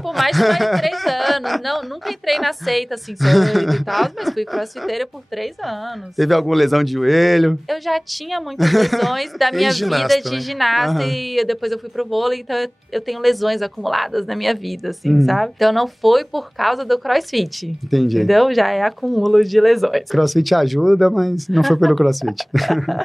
por mais de mais de três anos. Não, nunca entrei na seita, assim, e tal, mas fui crossfiteira por três anos. Teve alguma lesão de joelho? Eu já tinha muitas lesões da minha vida de né? ginasta e depois eu fui pro vôlei, então eu, tenho lesões acumuladas na minha vida, assim, Uhum. sabe? Então não foi por causa do crossfit, Entendi. entendeu? Já é acúmulo de lesões. Crossfit ajuda, mas não foi pelo CrossFit.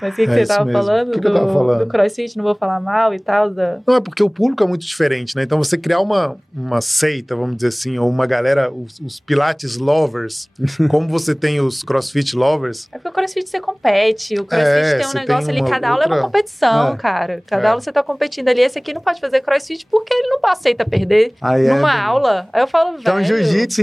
Mas o que, que É você isso tava mesmo. falando, O que que eu do, tava falando? do crossfit? Não vou falar mal e tal. Da... Não, é porque o público é muito diferente, né? Então você criar uma, uma seita, vamos dizer assim, ou uma galera, os, os Pilates lovers, como você tem os CrossFit lovers, É porque o crossfit você compete. O crossfit É, tem um negócio tem ali, uma cada aula é uma competição, É. cara. Cada É. aula você tá competindo ali. Esse aqui não pode fazer crossfit porque ele não aceita perder. Aí Numa é, aula. Aí eu falo, velho. Então, jiu-jitsu,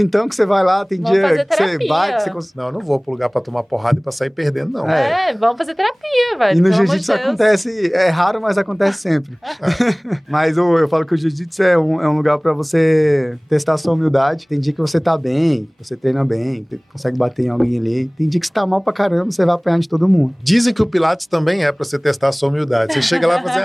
então, que você vai lá, tem Vamos dia fazer que você vai, que você consegue. não, eu não vou pro lugar pra tomar porrada e pra sair perdendo, não. É. É, vamos fazer terapia, velho. E no jiu-jitsu acontece, é raro, mas acontece sempre. mas o- eu falo que o jiu-jitsu é um, é um lugar pra você testar a sua humildade. Tem dia que você tá bem, você treina bem, consegue bater em alguém ali. Tem dia que você tá mal pra caramba, você vai apanhar de todo mundo. Dizem que o Pilates também é pra você testar a sua humildade. Você chega lá e fala assim,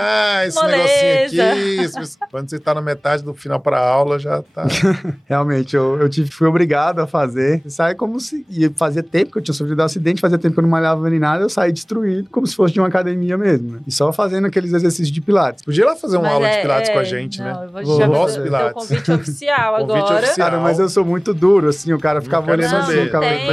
ah, esse Moleza. Aqui, quando você tá na metade do final pra aula, já tá... Realmente, eu, eu tive, fui obrigado a fazer. Sai como se. E fazia tempo que eu tinha sofrido um acidente, fazia tempo que eu não malhava nem nada, eu saí destruído, como se fosse de uma academia mesmo, né? E só fazendo aqueles exercícios de pilates. Podia ir lá fazer uma Mas aula é- de Pilates é, com a gente, não, né? Eu vou Vou- fazer o Pilates. convite oficial Convite agora. oficial. Cara, mas eu sou muito duro, assim, o cara ficava olhando assim, eu ficava Tem. Nada a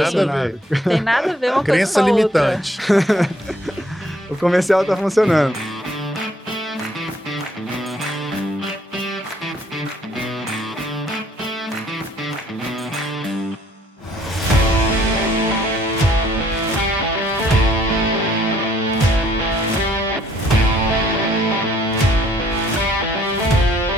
impressionado. ver. Tem nada a ver uma Crença coisa com a outra. limitante. O comercial tá funcionando.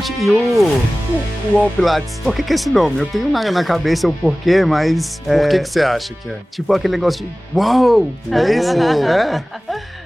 Gente, e o, o, o All Pilates? Por que, que esse nome? Eu tenho na, na cabeça o porquê, mas. Por é, que, que você acha que é? Tipo aquele negócio de. Uou! É isso? É?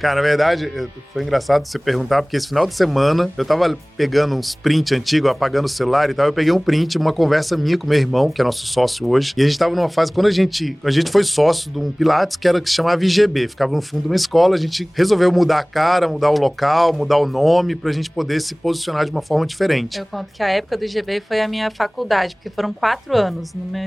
Cara, na verdade, foi engraçado você perguntar, porque esse final de semana eu tava pegando uns print antigos, apagando o celular e tal. Eu peguei um print, uma conversa minha com meu irmão, que é nosso sócio hoje. E a gente tava numa fase, quando a gente. A gente foi sócio de um Pilates que era que se chamava IGB, ficava no fundo de uma escola. A gente resolveu mudar a cara, mudar o local, mudar o nome, pra gente poder se posicionar de uma forma diferente. Eu conto que a época do IGB foi a minha faculdade, porque foram quatro anos numa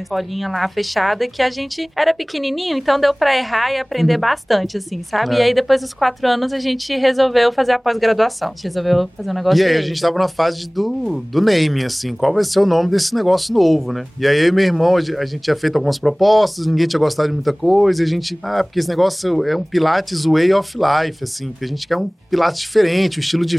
escolinha lá fechada que a gente era pequenininho, então deu pra errar e aprender Uhum. bastante, assim, sabe? É. E aí depois dos quatro anos, a gente resolveu fazer a pós-graduação. A gente resolveu fazer um negócio E aí a gente tava na fase do, do naming, assim, qual vai ser o nome desse negócio novo, né? E aí eu e meu irmão, a gente- gente tinha feito algumas propostas, ninguém tinha gostado de muita coisa, e a gente, ah, porque esse negócio é um Pilates way of life, assim, porque a gente quer um Pilates diferente, um estilo de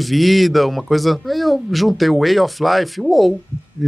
vida, uma coisa... Aí eu juntei o way of life. E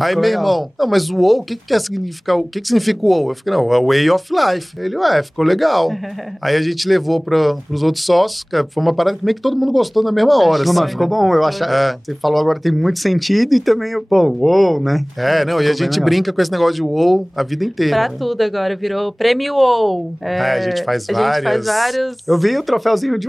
Aí ficou meu legal. irmão, não, mas o WoW, o que que quer significar, o que que significa o WoW? Eu falei, não, é o way of life. Ele, ué, ficou legal. aí a gente levou para os outros sócios, cara, foi uma parada que meio que todo mundo gostou na mesma hora. Não, assim, mas ficou né? bom. Eu acho. É. Você falou agora tem muito sentido e também, pô, uou, né? É, não, e a Ficou gente legal. brinca com esse negócio de WoW a vida inteira. Pra né? tudo agora, virou prêmio WoW. É, É, a gente faz a gente faz várias- vários. Eu vi o troféuzinho de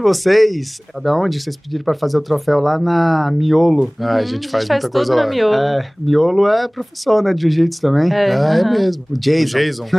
vocês. Sabe onde? Vocês pediram pra fazer o troféu lá na Miolo. Ah, a Uhum, gente faz, faz muita tudo coisa na lá. Miolo. É, Miolo é professor, né, de jiu-jitsu também. É, Ah, é aham. mesmo. O O Jason. Jason.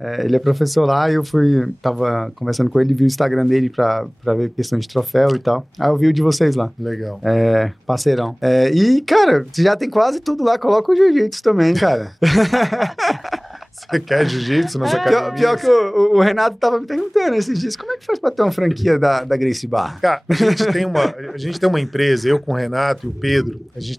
É, ele é professor lá e eu fui, tava conversando com ele, vi o Instagram dele pra, pra ver questão de troféu e tal. Aí eu vi o de vocês lá. Legal. É, parceirão. É, e, cara, você já tem quase tudo lá, coloca o jiu-jitsu também, cara. Você quer jiu-jitsu nas É. Pior, academias? pior que o, o Renato tava me perguntando esses dias, como é que faz pra ter uma franquia da, da Gracie Barra? Cara, a gente, tem uma, a gente tem uma empresa, eu com o Renato e o Pedro, a gente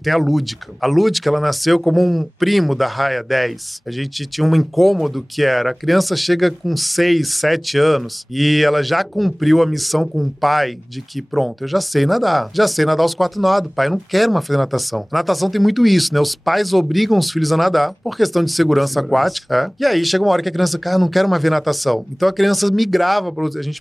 tem a Lúdica. A Lúdica, ela nasceu como um primo da Raia 10. A gente tinha um incômodo que era, a criança chega com 6, 7 anos e ela já cumpriu a missão com o pai de que, pronto, eu já sei nadar. Já sei nadar os quatro nados. O pai não quer mais fazer natação. A natação tem muito isso, né? Os pais obrigam os filhos a nadar por questão de segurança, Segurança. aquática. É. E aí chega uma hora que a criança, cara, não quero mais ver natação. Então a criança migrava, pro, a gente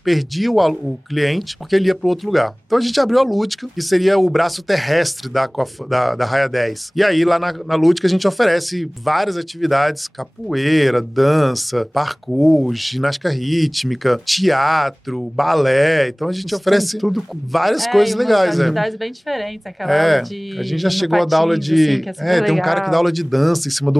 perdia o, o cliente porque ele ia para outro lugar. Então a gente abriu a Lúdica, que seria o braço terrestre da, da, da Raia 10. E aí lá na, na Lúdica a gente oferece várias atividades: capoeira, dança, parkour, ginástica rítmica, teatro, balé. Então a gente oferece tudo várias É, coisas e legais. É. atividades bem diferentes. Aquela É, aula de. a gente já chegou a dar aula patins, de. assim, é, é, tem um cara que dá aula de dança em cima de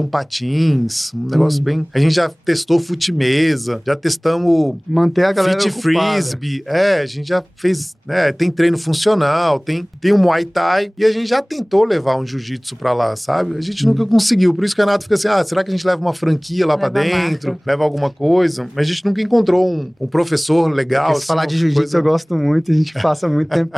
um patins, um negócio Hum. bem. A gente já testou fute-mesa, já testamos Manter a galera fit frisbee. É, a gente já fez. né, tem treino funcional, tem, tem um muay thai. E a gente já tentou levar um jiu-jitsu pra lá, sabe? A gente Hum. nunca conseguiu. Por isso que o Renato fica assim: ah, será que a gente leva uma franquia lá pra Leva a dentro? marca. Leva alguma coisa? Mas a gente nunca encontrou um, um professor legal. Assim, falar de jiu-jitsu coisa- eu gosto muito, a gente passa muito tempo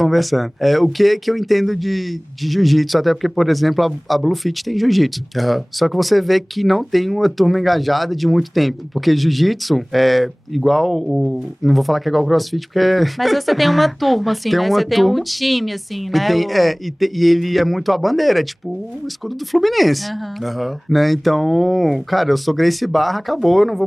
conversando. É, o que que eu entendo de, de jiu-jitsu, até porque, por exemplo, a, a Bluefit tem jiu-jitsu. Aham. Só que você vê que não tem uma turma engajada de muito tempo. Porque jiu-jitsu é igual o. Não vou falar que é igual o crossfit, porque. Mas você tem uma turma, assim, Tem né? uma Você tem turma. um time, assim, E, né? tem- O- é, e, te- e ele é muito a bandeira, é tipo o escudo do Fluminense. Aham. Aham. Né? Então, cara, eu sou Grace Barra, acabou, eu não vou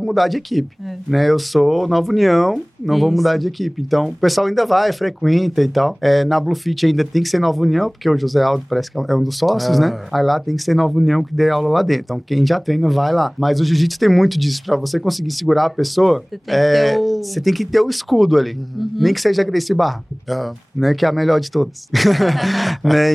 mudar de equipe. É. Né? Eu sou Nova União, não vou Isso. mudar de equipe. Então, o pessoal ainda vai, frequenta e tal. É, na Bluefit ainda tem que ser Nova União, porque o José Aldo parece que é um dos sócios, Ah. né? Aí lá tem que ser Nova União que dê aula lá dentro. Então, quem já treina, vai lá. Mas o jiu-jitsu tem muito disso. Pra você conseguir segurar a pessoa, Você tem É, que ter o. você tem que ter o escudo ali. Uhum. Uhum. Nem que seja Grace Barra, Aham. né? Que é a melhor de todas. né?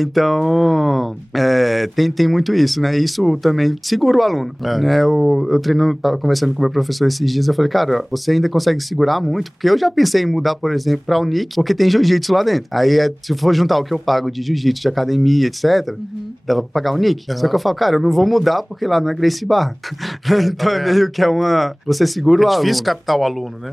Então, é, tem, tem muito isso, né? Isso também segura o aluno. É. Né? Eu, eu treino, tava conversando com o meu professor esses dias, eu falei, cara, você ainda consegue segurar muito, porque eu já pensei em mudar, por exemplo, pra Unic, porque tem jiu-jitsu lá dentro. Aí, é, se eu for juntar o que eu pago de jiu-jitsu, de academia, etc., Uhum. dava pra pagar o Nick. Só que eu falo, cara, eu não vou mudar porque lá não é Grace Barra. então tá é vendo? meio que é uma. Você segura o É aluno. difícil captar o aluno, né?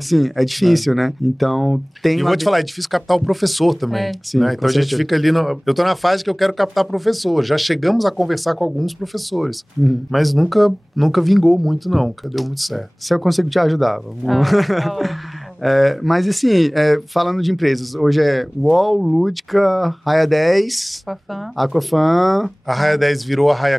Sim, é difícil, né? Então tem. E vou te falar, é difícil captar o professor também. É. Sim, né? Então a gente fica ali. No... Eu tô na fase que eu quero captar professor. Já chegamos a conversar com alguns professores, Uhum. mas nunca, nunca vingou muito, não. Deu muito certo. Se eu consigo te ajudar. Vamos... Ah, ó. É, mas assim, é, falando de empresas, hoje é UOL, Lúdica, Raia 10, Fafã. Aquafan, A Raia 10 virou a Raia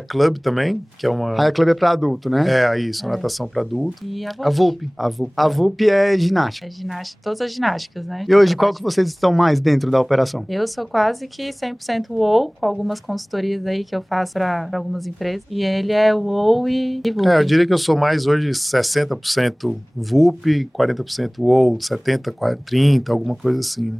Club também, que é uma. Raia Club é para adulto, né? É, isso, É. natação para adulto. E a A VUP. A VUP. A VUP é ginástica. É ginástica, todas as ginásticas, né? E hoje, qual que vocês estão mais dentro da operação? Eu sou quase que 100% WoW, com algumas consultorias aí que eu faço para algumas empresas. E ele é WoW e, e VUP. É, eu diria que eu sou mais hoje 60% VUP, 40% WOW, 70%, 40%, 30%, alguma coisa assim.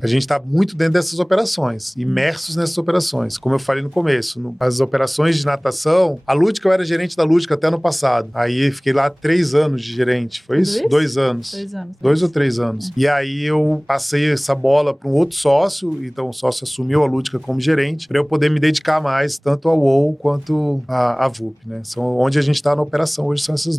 A gente está muito dentro dessas operações, imersos nessas operações. Como eu falei no começo, no- as operações de natação, a Lúdica, eu era gerente da Lúdica até ano passado. Aí fiquei lá três anos de gerente, foi isso? isso? Dois anos. Dois anos. Dois ou três anos. E aí eu passei essa bola para um outro sócio, então o sócio assumiu a Lúdica como gerente, para eu poder me dedicar mais tanto ao WoW quanto à, à VUP, né? São onde a gente está na operação hoje são essas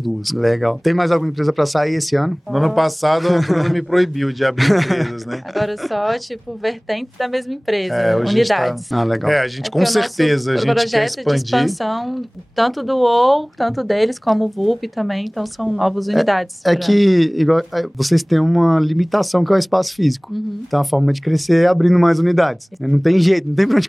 duas. Legal. Tem mais alguma empresa para sair esse ano? No ano passado, a Bruna me proibiu de abrir empresas, né? Agora só, tipo, vertentes da mesma empresa, É, tá- unidades. Ah, legal. É, a gente É com certeza a gente quer projeto de expandir. expansão, tanto do UOL, tanto deles, como o VUP também, então são novas unidades. É pra- que igual, é, vocês têm uma limitação que é o espaço físico. Uhum. Então a forma de crescer é abrindo mais unidades. né? Não tem jeito, não tem pra onde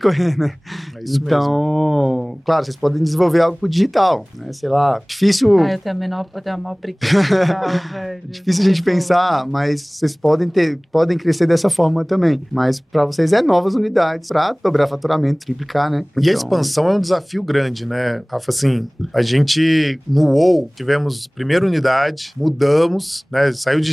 correr, né? É isso mesmo. então, claro, vocês podem desenvolver algo pro digital, né? Sei lá, difícil. Ah, eu tenho a menor, eu tenho a maior preguiça e tal, velho. É difícil a gente Tipo, pensar, mas vocês podem ter, podem crescer dessa forma também. Mas para vocês é novas unidades para dobrar faturamento, triplicar, né? E a Então, expansão é um desafio grande, né, Rafa? Assim, a gente no UOL tivemos primeira unidade, mudamos, né? Saiu de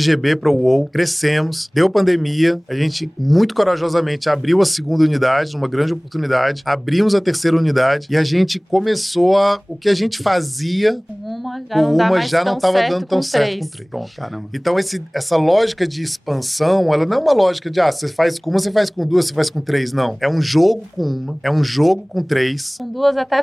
GB para o UOL, crescemos, deu pandemia, a gente muito corajosamente abriu a segunda unidade, uma grande oportunidade, abrimos a terceira unidade e a gente começou a o que a gente fazia, Com uma já com não estava certo dando tão certo com três. Pronto. Caramba. Então, esse, essa lógica de expansão, ela não é uma lógica de, ah, você faz com uma, você faz com duas, você faz com três. Não. É um jogo com uma, é um jogo com três. Com duas até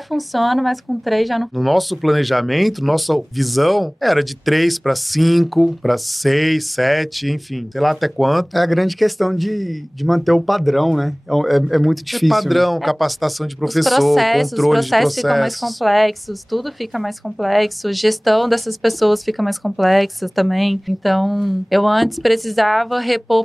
funciona, mas com três já não. No nosso planejamento, nossa visão era de três para cinco, para seis, sete, enfim, sei lá até quanto. É a grande questão de, de manter o padrão, né? É, é- é muito É difícil. né? padrão, capacitação de Os professor, processos, os controle de processos ficam mais processos. complexos, tudo fica mais complexo, gestão dessas pessoas fica mais complexa também. Então, eu antes precisava repor o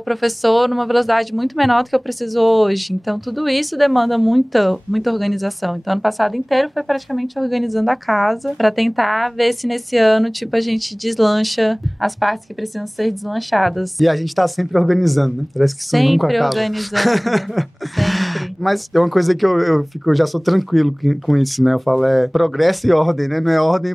professor numa velocidade muito menor do que eu preciso hoje. Então, tudo isso demanda muita, muita organização. Então, ano passado inteiro foi praticamente organizando a casa para tentar ver se nesse ano, tipo, a gente deslancha as partes que precisam ser deslanchadas. E a gente tá sempre organizando, né? Parece que isso nunca Sempre acaba. organizando. sempre. Mas é uma coisa que eu, eu fico, eu já sou tranquilo com, isso, né? Eu falo, é progresso e ordem, né? Não é ordem e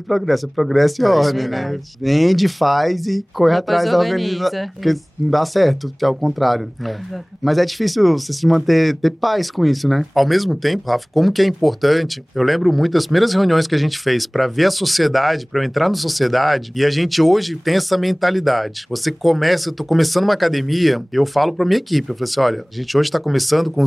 progresso, é progresso e É, ordem, né? verdade. Vende, faz e corre Depois atrás da organização. Porque Isso. não dá certo, é o contrário. É. Mas é difícil você se manter, ter paz com isso, né? Ao mesmo tempo, Rafa, como que é importante, eu lembro muito das primeiras reuniões que a gente fez para ver a sociedade, para eu entrar na sociedade, e a gente hoje tem essa mentalidade. Você começa, eu tô começando uma academia, eu falo para minha equipe, eu falei assim, olha, a gente hoje está começando com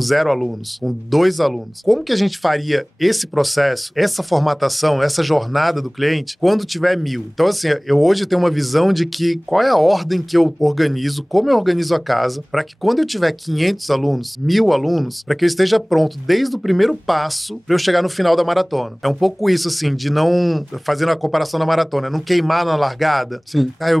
zero alunos, com dois alunos. Como que a gente faria esse processo, essa formatação, essa jornada do cliente quando tiver mil? Então, assim, eu hoje tenho uma visão de que qual é a ordem que eu organizo, como eu organizo a casa, para que quando eu tiver 500 alunos, mil alunos, para que eu esteja pronto desde o primeiro passo para eu chegar no final da maratona. É um pouco isso, assim, de não, fazendo a comparação da maratona, não queimar na largada. Sim. Ah, eu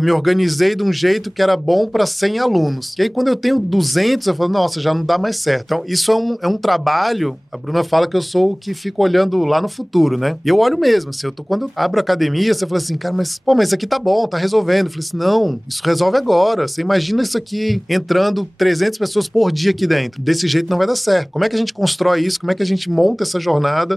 me organizei de um jeito que era bom para 100 alunos. E aí, quando eu tenho 200, eu falo, nossa, já não dá mais certo. Então, isso é um, é um trabalho. A Bruna fala que eu sou o que fica olhando lá no futuro, né? E eu olho mesmo. Assim, eu tô, quando eu abro a academia, você fala assim, cara, mas, pô, mas isso aqui tá bom, tá resolvendo. Eu falei assim, não, isso resolve agora. Você imagina isso aqui entrando 300 pessoas por dia aqui dentro. Desse jeito não vai dar certo. Como é que a gente constrói isso? Como é que a gente monta essa jornada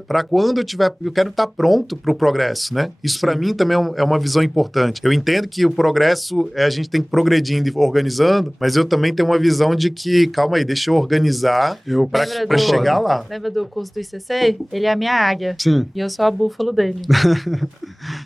para quando eu tiver. Eu quero estar pronto para o progresso, né? Isso para mim também é um- é uma visão importante. Eu entendo que o progresso é a gente tem que ir progredindo e organizando, mas eu também tenho uma visão de que, calma aí, deixa eu organizar Eu para chegar lá. Lembra do curso do ICC? Ele é a minha águia. Sim. E eu sou a búfalo dele.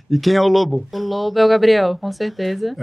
E quem é o lobo? O lobo é o Gabriel, com certeza.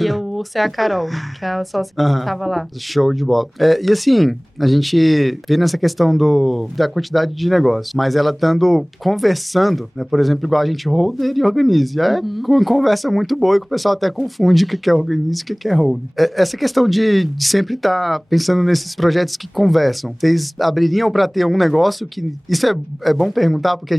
E o urso é a Carol, que é a sócia que Aham. tava lá. Show de bola. É, e assim, a gente vê nessa questão do, da quantidade de negócios, mas ela estando conversando, né? Por exemplo, igual a gente holder e organiza. E é Uhum. uma conversa muito boa e que o pessoal até confunde o que que é organize e o que que é holder. É, essa questão de, de sempre estar pensando nesses projetos que conversam. Vocês abririam para ter um negócio que. Isso é, é bom perguntar, porque a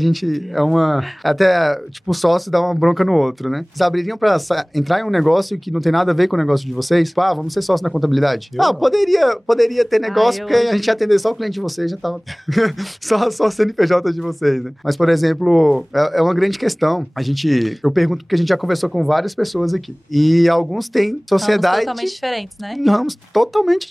gente é uma. Até, tipo, sócio dá uma bronca no outro, né? Vocês abririam para entrar em um negócio que não tem nada a ver com o negócio de vocês? Tipo, ah, vamos ser sócio na contabilidade. Eu ah, não. poderia, poderia ter negócio, eu- porque a gente ia atender só o cliente de vocês, já tava. só, só o CNPJ de vocês, né? Mas, por exemplo, é, é uma grande questão. A gente. Eu pergunto porque a gente já conversou com várias pessoas aqui. E alguns têm São sociedade totalmente diferentes, né? ramos totalmente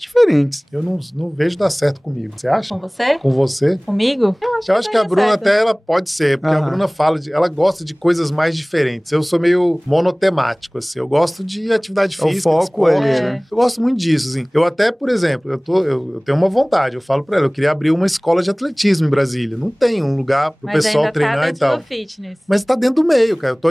diferentes. Eu não, não vejo dar certo comigo. Você acha? Com você? Com você? Comigo? Eu acho Eu acho que a Bruna certo. até ela pode ser, porque a Aham. Bruna fala de, ela gosta de coisas mais diferentes. Eu sou meio monotemático assim. Eu gosto de atividade É o física, foco de esporte. né? Eu gosto muito disso, assim. Eu até, por exemplo, eu tô eu, eu tenho uma vontade, eu falo pra ela, eu queria abrir uma escola de atletismo em Brasília. Não tem um lugar pro Mas pessoal ainda treinar tá e tal. fitness. Mas tá dentro do meio, cara. Eu tô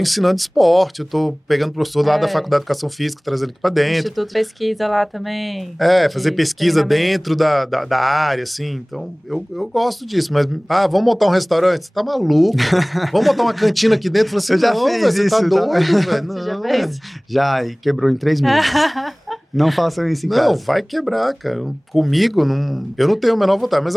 ensinando esporte, eu tô pegando professor lá É. da Faculdade de Educação Física, trazendo aqui pra dentro. Instituto Pesquisa lá também. É, fazer pesquisa dentro da, da, da área, assim. Então, eu, eu gosto disso. Mas, ah, vamos montar um restaurante? Você tá maluco? vamos montar uma cantina aqui dentro? Eu falei assim, Eu já não, fiz velho, você tá isso, tá? doido, velho. Você já Não. fez? Já, e quebrou em três meses. Não façam isso em Não, casa. vai quebrar, cara. Comigo, não, eu não tenho a menor vontade. Mas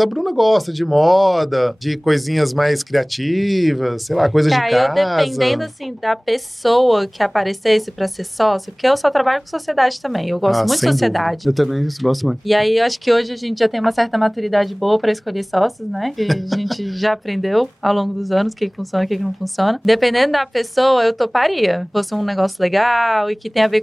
a Bruna gosta de moda, de coisinhas mais criativas, sei lá, coisas Cara, de eu casa. dependendo assim da pessoa que aparecesse pra ser sócio, porque eu só trabalho com sociedade também. Eu gosto Ah, muito de sociedade. Eu também gosto muito. E aí eu acho que hoje a gente já tem uma certa maturidade boa pra escolher sócios, né? Que a gente já aprendeu ao longo dos anos o que funciona e o que que não funciona. Dependendo da pessoa, eu toparia. Se fosse um negócio legal e que tem a ver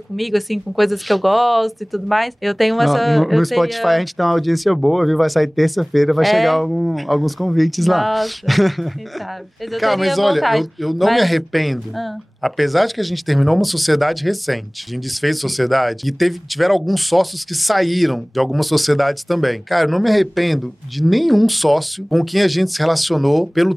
comigo, assim, com coisas que eu gosto e tudo mais. Eu tenho uma. No, essa- no- eu no teria- Spotify a gente tem uma audiência boa, viu? Vai sair terça-feira, vai É. chegar algum- alguns convites lá. Nossa, quem sabe? Mas eu Cara, teria mas olha, vontade. eu, eu não Mas- me arrependo. Ah, Apesar de que a gente terminou uma sociedade recente, a gente desfez sociedade e teve, tiveram alguns sócios que saíram de algumas sociedades também. Cara, eu não me arrependo de nenhum sócio com quem a gente se relacionou pelo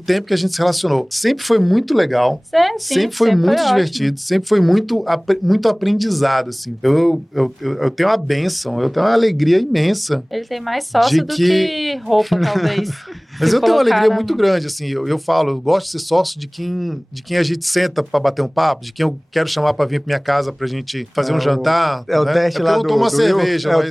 tempo que a gente se relacionou. Sempre foi muito legal. sim, sim, sempre foi muito ótimo. divertido, sempre foi muito, muito aprendizado, assim. Eu, eu, eu, eu tenho uma bênção, eu tenho uma alegria imensa. Ele tem mais sócio do que- que roupa, talvez. Mas eu tenho uma alegria muito grande, assim. Eu, eu falo, eu gosto de ser sócio de quem, de quem a gente senta para bater um papo, de quem eu quero chamar para vir para minha casa pra gente fazer É um o- jantar. É o né? teste é lá eu do... não tomo uma do cerveja, É mas o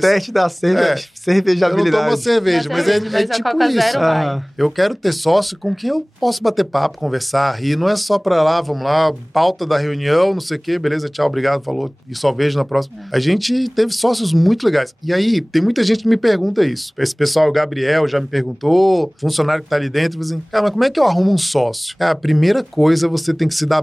teste da cerve... É. eu não cervejabilidade. tomo uma cerveja, é mas é, cerveja, é mas a tipo isso. Ah, Eu quero ter sócio com quem eu posso bater papo, conversar, rir. Não é só pra lá, vamos lá, pauta da reunião, não sei o quê, beleza, tchau, obrigado, falou, e só vejo na próxima. É. A gente teve sócios muito legais. E aí, tem muita gente que me pergunta isso. Esse pessoal, o Gabriel já me perguntou, funcionário que tá ali dentro, assim, cara, mas como é que eu arrumo um sócio? Cara, a primeira coisa, você tem que se dar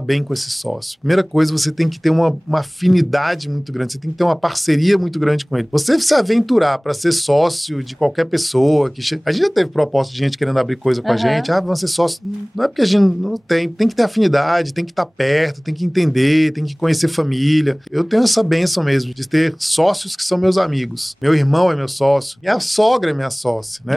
bem com esse sócio. Primeira coisa, você tem que ter uma, uma afinidade muito grande, você tem que ter uma parceria muito grande com ele. Você se aventurar pra ser sócio de qualquer pessoa que che... A gente já teve proposta de gente querendo abrir coisa com a Aham. gente, ah, vamos ser sócio. Não é porque a gente não tem, tem que ter afinidade, tem que estar perto, tem que entender, tem que conhecer família. Eu tenho essa benção mesmo de ter sócios que são meus amigos. Meu irmão é meu sócio, minha sogra é minha sócia, né?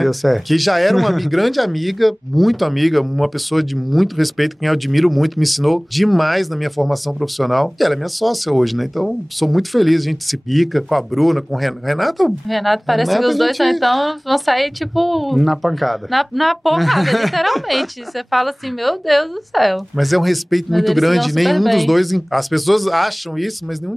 Deu certo. que já era uma ami- grande amiga, muito amiga, uma pessoa de muito respeito, quem eu admiro muito, me ensinou demais na minha formação profissional. E ela é minha sócia hoje, né? Então, sou muito feliz. A gente se pica com a Bruna, com o Renato. Renato, Renato parece Renato, que os dois gente- então vão sair, tipo, Na pancada. na, na porrada, literalmente. Você fala assim, meu Deus do céu. mas é um respeito Mas muito grande. Nenhum dos dois. As pessoas acham isso, mas nenhum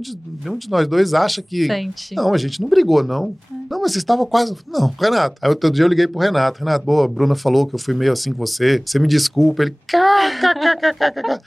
de, nenhum de nós dois acha que. Sente. Não, a gente não brigou, não. Não, mas você estava quase. Não, Renato. Aí outro dia eu liguei pro Renato. Renato, boa, Bruna falou que eu fui meio assim com você. Você me desculpa. Ele.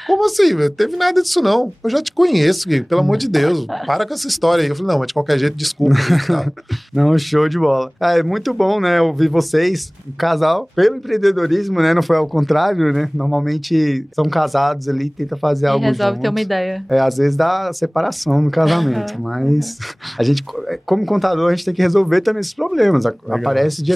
Como assim, velho? Teve nada disso, não. Eu já te conheço, Gui, pelo amor de Deus. Para com essa história aí. Eu falei, não, mas de qualquer jeito, desculpa. Tá? Não, show de bola. Ah, é muito bom, né, ouvir vocês, um casal, pelo empreendedorismo, né, não foi ao contrário, né, normalmente são casados ali, tenta fazer E algo resolve ter uma juntos. ideia. É, às vezes dá separação no casamento, Aham. mas a gente, como contador, a gente tem que resolver também esses problemas. Legal. Aparece Isso é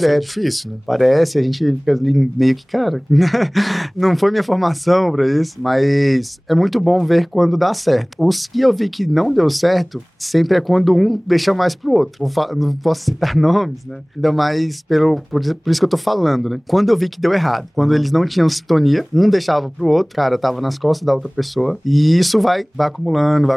direto. difícil, né? Aparece, a gente ali meio que, cara, não foi minha formação pra isso, mas é muito bom ver quando dá certo. Os que eu vi que não deu certo, sempre é quando um deixa mais pro outro. Não posso citar nomes, né? Ainda mais pelo, por, por isso que eu tô falando, né? Quando eu vi que deu errado, quando eles não tinham sintonia, um deixava pro outro, cara, tava nas costas da outra pessoa, e isso vai, vai acumulando, vai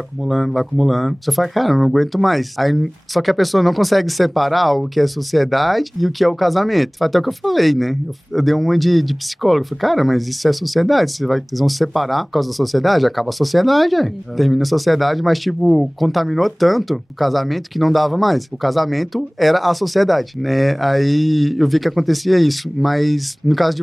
acumulando, vai acumulando. Você fala, cara, não aguento mais. Aí, só que a pessoa não consegue separar o que é sociedade e o que é o casamento. Foi até o que eu falei, né? Eu, eu dei uma de, de psicólogo. Falei, cara, mas isso é sociedade. Você vai, vocês vão separar por causa da sociedade? Acaba a sociedade, aí. É. Termina a sociedade, mas, tipo, contaminou tanto o casamento que não dava mais. O casamento era a sociedade, né? Aí eu vi que acontecia isso. Mas no caso de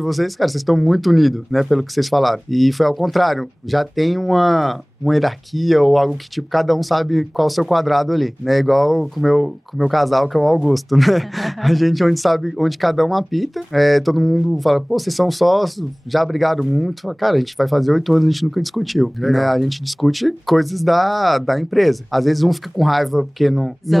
vocês, cara, vocês estão muito unidos, né? Pelo que vocês falaram. E foi ao contrário. Já tem uma, uma hierarquia ou algo que, tipo, cada um sabe qual é o seu quadrado ali, né? Igual com o meu, com o meu casal, que é o Augusto, né? A gente onde sabe, onde cada um apita, é, todo mundo fala, pô, vocês são sócios, já brigaram muito. Fala, Cara, a gente vai fazer oito anos, a gente nunca discutiu. Legal. Né? A gente discute coisas da, da empresa. Às vezes um fica com raiva porque não, não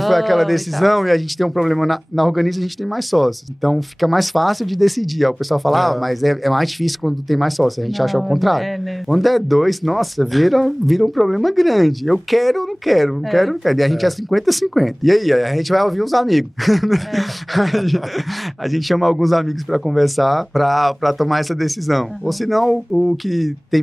foi aquela e decisão e, a gente tem um problema na, na organiza, a gente tem mais sócios. Então fica mais fácil de decidir. Aí o pessoal fala, É. ah, mas é, é mais difícil quando tem mais sócios. A gente acha ao Não, contrário. É, né? Quando é dois, nossa, vira, vira um problema grande. Eu quero ou não quero, não É. quero ou não quero. E a gente é É. 50-50. E aí, a gente vai ouvir os amigos. É. A gente chama alguns amigos para conversar, para tomar essa decisão. Aham. Ou senão, o que tem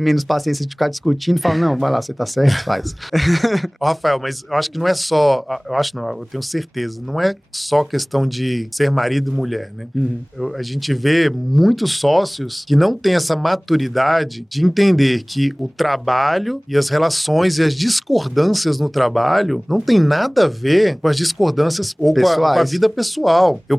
menos paciência de ficar discutindo, fala, não, vai lá, você tá certo, faz. Rafael, mas eu acho que não é só. Eu acho não, eu tenho certeza. Não é só questão de ser marido e mulher, né? Eu- a gente vê muitos sócios que não têm essa maturidade de entender que o trabalho e as relações e as discordâncias no trabalho não tem nada a ver com as discordâncias ou com a, com a, vida pessoal. Eu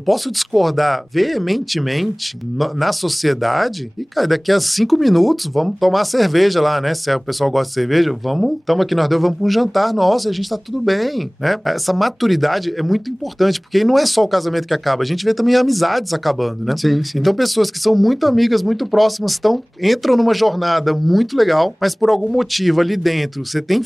posso discordar veementemente na sociedade e, cara, daqui a cinco minutos vamos tomar cerveja lá, né? Se o pessoal gosta de cerveja, vamos, estamos aqui nós dois, vamos para um jantar nossa, a gente está tudo bem, né? Essa maturidade é muito importante, porque aí não é só o casamento que acaba, a gente vê também amizades acabando, né? Sim, sim. Então, pessoas que são muito amigas, muito próximas, estão, entram numa jornada muito legal, mas por algum motivo ali dentro você tem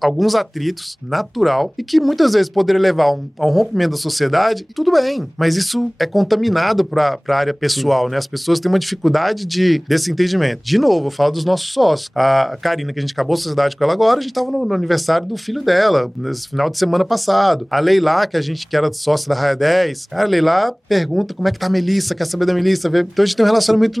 alguns atritos natural e que muitas vezes poderia levar um, a um rompimento da sociedade, tudo bem, mas isso é contaminado para a área pessoal, sim. né? As pessoas têm uma dificuldade de, desse entendimento. De novo, eu falo dos nossos sócios. A Karina, que a gente acabou a sociedade com ela agora, a gente estava no, no, aniversário do filho dela, nesse final de semana passado. A Leila, que a gente que era sócia da Raia 10, cara, a Leila pergunta como é que tá a Melissa, quer saber da Melissa. Então a gente tem um relacionamento muito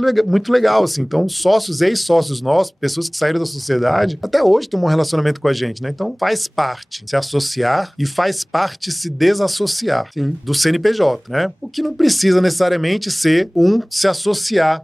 legal, muito legal assim. Então, sócios, ex-sócios nossos, pessoas que saíram da sociedade, até hoje tem um relacionamento com a gente, né? Então faz parte se associar e faz parte se desassociar Sim. do CNPJ, né? O que não precisa necessariamente ser um se associar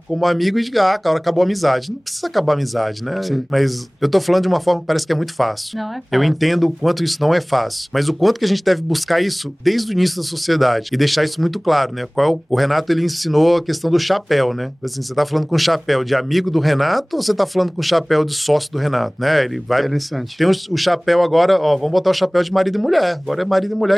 como amigo e dizer, ah, cara, acabou a amizade. Não precisa acabar a amizade, né? Sim. Mas eu tô falando de uma forma que parece que é muito fácil. Não é fácil. Eu entendo o quanto isso não é fácil, mas o quanto que a gente deve buscar isso desde o início da sociedade e deixar isso muito claro, né? Qual é o Renato ele ensinou a questão do chapéu, né? Assim, você tá falando com chapéu de amigo do Renato ou você tá falando com chapéu de sócio do Renato, né? Ele vai Interessante. Tem o, o chapéu agora, ó, vamos botar o chapéu de marido e mulher. Agora é marido e mulher e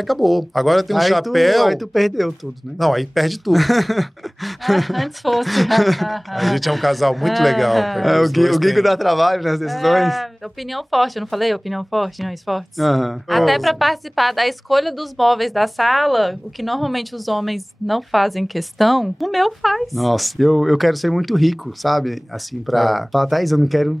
acabou. Agora tem um aí chapéu. Tu, aí tu perdeu tudo, né? Não, aí perde tudo. ah, antes a gente é um casal muito legal. É, o, Gui, o Guigo dá trabalho nas decisões. É, opinião forte, eu não falei? Opinião forte, não, fortes. Uhum. Até para participar da escolha dos móveis da sala, o que normalmente os homens não fazem questão, o meu faz. Nossa, eu, eu quero ser muito rico, sabe? Assim, pra é. falar, Thaís, eu não quero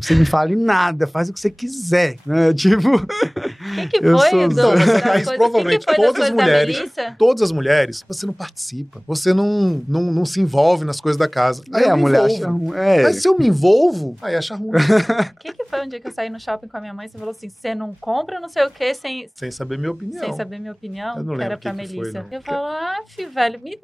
que você me fale nada, faz o que você quiser, né? Tipo... O que, que foi, Edu? Thaís, provavelmente que que todas as mulheres, todas as mulheres, você não participa, você não, não, não se envolve nas coisas da casa. Aí é, a mulher envolvo. acha ruim. É. Mas se eu me envolvo, aí acha ruim. O que, que foi um dia que eu saí no shopping com a minha mãe, você falou assim, você não compra não sei o quê sem... Sem saber minha opinião. Sem saber minha opinião, eu não que era pra que Melissa. Foi, eu falo, ah, filho, velho, me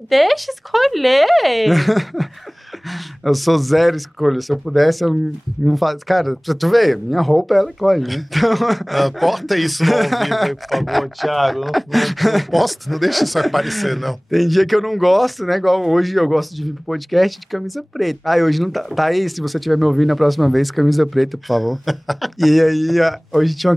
deixa escolher. eu sou zero escolha. Se eu pudesse, eu não faço. Cara, pra tu ver, minha roupa ela escolhe, né? Então... Ah, corta isso no vivo aí, por favor, Thiago. Não, não, não posto, não deixa isso aparecer, não. Tem dia que eu não gosto, né? Igual hoje eu gosto de vir pro podcast de camisa preta. Ah, hoje não tá. Tá aí, se você estiver me ouvindo na próxima vez, camisa preta, por favor. e aí, hoje tinha uma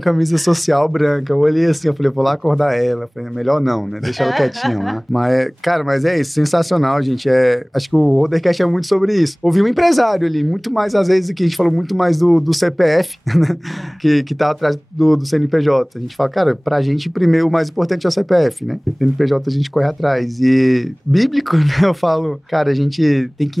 camisa social branca. Eu olhei assim, eu falei, vou lá acordar ela. falei, melhor não, né? Deixa ela quietinha lá. Mas, cara, mas é isso, sensacional, gente. É, acho que o Rodercast é muito sobre isso. Ouvi um empresário ali, muito mais às vezes que a gente falou muito mais do, do CPF, né? que, que tá atrás do, do CNPJ. A gente fala, cara, pra gente, primeiro, o mais importante é o CPF, né? CNPJ a gente corre atrás. E bíblico, né? Eu falo, cara, a gente tem que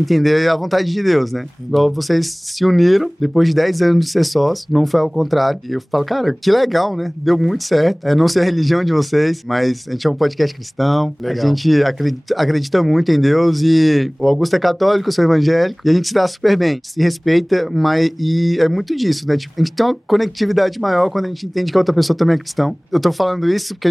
entender a vontade de Deus, né? Uhum. Igual vocês se uniram depois de 10 anos de ser sócio, não foi ao contrário. E eu falo, cara, que legal, né? Deu muito certo. É, não sei a religião de vocês, mas a gente é um podcast cristão. Legal. A gente acredita, acredita muito em Deus e o Augusto é católico, eu sou evangélico, e a gente se dá super bem, se respeita, mas e é muito disso, né? Tipo, a gente tem uma conectividade maior quando a gente entende que a outra pessoa também é cristão. Eu tô falando isso porque a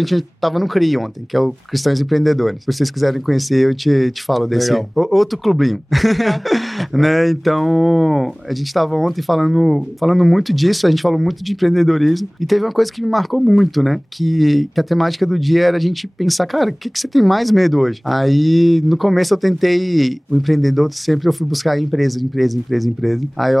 gente tava no CRI ontem, que é o Cristãos Empreendedores. Se vocês quiserem conhecer, eu te, te falo desse o, outro clubinho. né? Então, a gente tava ontem falando, falando muito disso, a gente falou muito de empreendedorismo, e teve uma coisa que me marcou muito, né? Que, que a temática do dia era a gente pensar, cara, o que, que você tem mais medo hoje? Aí, no começo eu tentei, o empreendedor sempre eu fui buscar empresa, empresa, empresa, empresa. Aí eu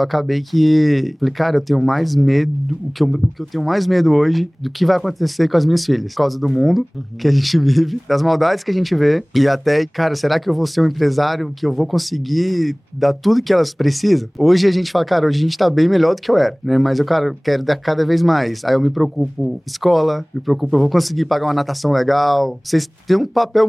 acabei que, falei, cara, eu tenho mais medo, o que eu, o que eu tenho mais medo hoje do que vai acontecer com as minhas filhas, por causa do mundo uhum. que a gente vive, das maldades que a gente vê, e até, cara, será que eu vou ser um empresário que eu vou conseguir dar tudo que elas precisam? Hoje a gente fala, cara, hoje a gente tá bem melhor do que eu era, né? Mas eu, cara, quero dar cada vez mais. Aí eu me preocupo escola, me preocupo, eu vou conseguir pagar uma natação legal. Vocês têm um papel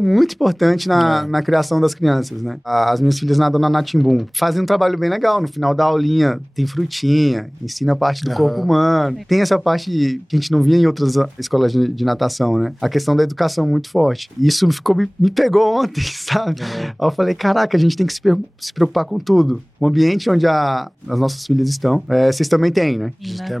muito importante na, é. na criação das crianças, né? As minhas filhas nadam na Natimbum. Fazem um trabalho bem legal. No final da aulinha tem frutinha, ensina a parte do uhum. corpo humano. Tem essa parte que a gente não via em outras escolas de, de natação, né? A questão da educação muito forte. E isso ficou, me, me pegou ontem, sabe? Uhum. Aí eu falei, caraca, a gente tem que se, se preocupar com tudo. O ambiente onde a- as nossas filhas estão. É, vocês também têm, né? A gente tem a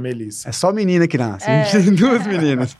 Melissa. É só menina que nasce. É. A gente tem duas meninas.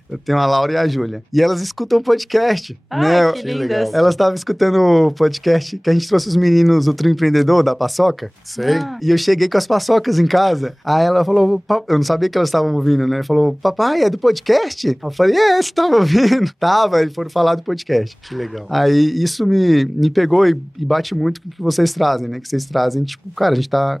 Eu tenho a Laura e a Júlia. E elas escutam podcast, Ai, né? que Que legal. Elas estavam escutando o podcast que a gente trouxe os meninos do Trio Empreendedor, da Paçoca. Sei. Ah, E eu cheguei com as paçocas em casa. Aí ela falou, eu não sabia que elas estavam ouvindo, né? Falou, papai, é do podcast? Eu falei, é, você tava ouvindo? Tava, eles foram falar do podcast. Que legal. Aí isso me, me pegou e, e bate muito com o que vocês trazem, né? Que vocês trazem, tipo, cara, a gente tá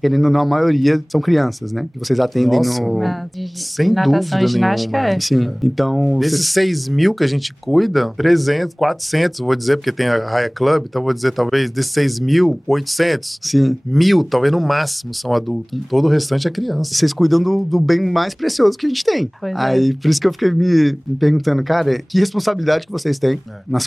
querendo, ou não, a maioria são crianças, né? Que vocês atendem Nossa. no. na- de- Sem natação dúvida e ginástica nenhuma. é. Sim. Então. Desses vocês- 6 mil que a gente cuida, 300, 400, vou dizer, porque tem a Raia Club, então vou dizer talvez desses 6 mil, 800, Sim. mil, talvez no máximo, são adultos. Todo o restante é criança. Vocês cuidam do, do bem mais precioso que a gente tem. Pois é. Aí, por isso que eu fiquei me, me perguntando, cara, que responsabilidade que vocês têm É. nas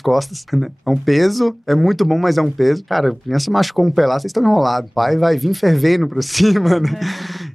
costas, né? É um peso, é muito bom, mas é um peso. Cara, a criança machucou um pé lá, vocês estão enrolados. O pai vai vir fervendo pra cima, né?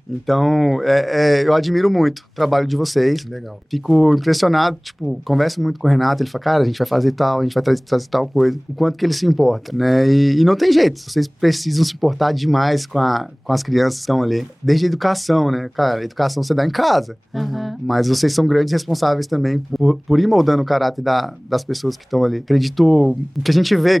Então, é, é, eu admiro muito o trabalho de vocês. Legal. Fico impressionado, tipo, converso muito com o Renato, ele fala, cara, a gente vai fazer tal, a gente vai trazer, trazer tal coisa. O quanto que ele se importa, né? E, e não tem jeito, vocês precisam se importar demais com, a, com as crianças que estão ali. Desde a educação, né? Cara, a educação você dá em casa. Aham. Mas vocês são grandes responsáveis também por, por ir moldando o caráter da- das pessoas que estão ali. Acredito o que a gente vê,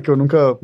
que eu nunca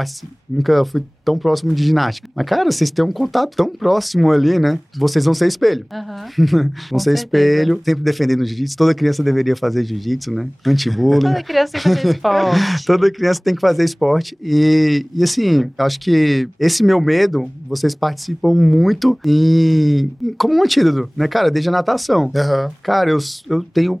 nunca fui tão próximo de ginástica. Mas, cara, vocês têm um contato tão próximo ali, né? Vocês vão ser espelho. Aham. Vão Com ser certeza. espelho, sempre defendendo o jiu-jitsu. Toda criança deveria fazer jiu-jitsu, né? Anti-bullying. Toda criança tem que fazer esporte. Toda criança tem que fazer esporte. E, e assim, eu acho que esse meu medo, vocês participam muito em, em- como um antídoto, né, cara? Desde a natação. Aham. Cara, eu, eu tenho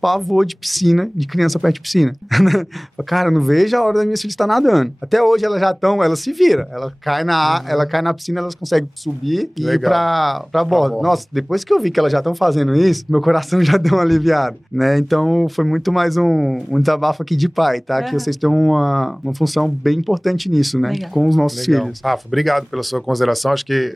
pavor de piscina, de criança perto de piscina. cara, eu não vejo a hora da minha filha estar nadando. Até hoje elas já estão, ela se vira. Ela cai na, Uhum. ela cai na piscina, elas conseguem subir e ir Legal. pra, pra borda. Nossa, depois que eu vi que elas já estão fazendo isso, meu coração já deu uma aliviada, né? Então, foi muito mais um, um desabafo aqui de pai, tá? Que Aham. vocês têm uma, uma função bem importante nisso, né? Legal. Com os nossos Legal. filhos. Rafa, obrigado pela sua consideração. Acho que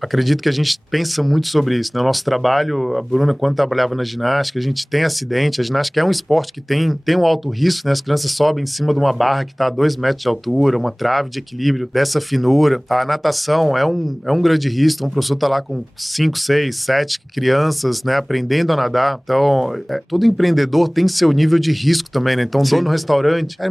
acredito que a gente pensa muito sobre isso. Né? O nosso trabalho, a Bruna, quando trabalhava na ginástica, a gente tem acidente. A ginástica é um esporte que tem, tem um alto risco, né? As crianças sobem em cima de uma barra que está a dois metros de altura, uma trave de equilíbrio dessa finura. A natação é um, é um grande risco. Então, o professor está lá com cinco, seis, sete crianças, né? Aprendendo a nadar. Então, é, todo empreendedor tem seu nível de risco também, né? Então, Sim. dono do restaurante, cara,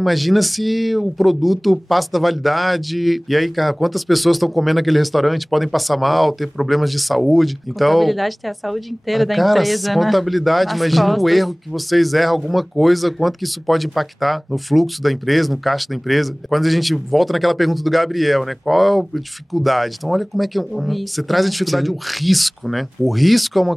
imagina se o produto passa da validade e aí, cara, quantas pessoas estão comendo naquele restaurante podem passar mal, ter problemas de saúde. Então, Contabilidade tem a saúde inteira da cara, empresa, né? contabilidade, imagina o costas. erro que vocês erram alguma coisa, quanto que isso pode impactar no fluxo da empresa, no caixa da empresa. Quando a gente volta naquela pergunta do Gabriel, né? Qual é a dificuldade? Então, olha como é que O um- você traz a né? dificuldade, Sim. o risco, né? O risco é uma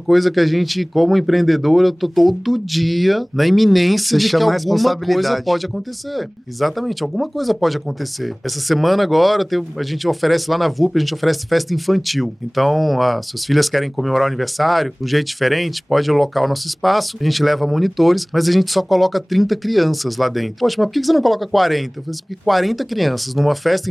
coisa que a gente, como empreendedor, eu tô todo dia na iminência Você de que alguma coisa pode acontecer. Exatamente, alguma coisa pode acontecer. Essa semana agora a gente oferece lá na VUP, a gente oferece festa infantil. Então, ah, suas filhas querem comemorar o aniversário de um jeito diferente, pode alocar o nosso espaço, a gente leva monitores, mas a gente só coloca 30 crianças lá dentro. Poxa, mas por que você não coloca 40? Eu falei assim, porque 40 crianças numa festa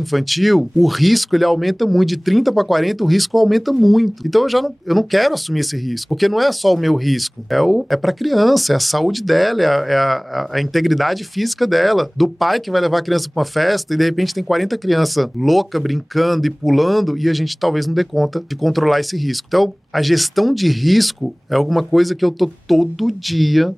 infantil, o risco ele aumenta muito. De 30 para 40, o risco aumenta muito. Então eu já não, eu não quero assumir esse risco, porque não é só o meu risco, é, o, é para a criança, é a saúde dela, é, a, é a- a integridade física dela, do pai que vai levar a criança para uma festa e de repente tem 40 crianças louca brincando e pulando e a gente talvez não dê conta de controlar esse risco. Então, a gestão de risco é alguma coisa que eu tô todo dia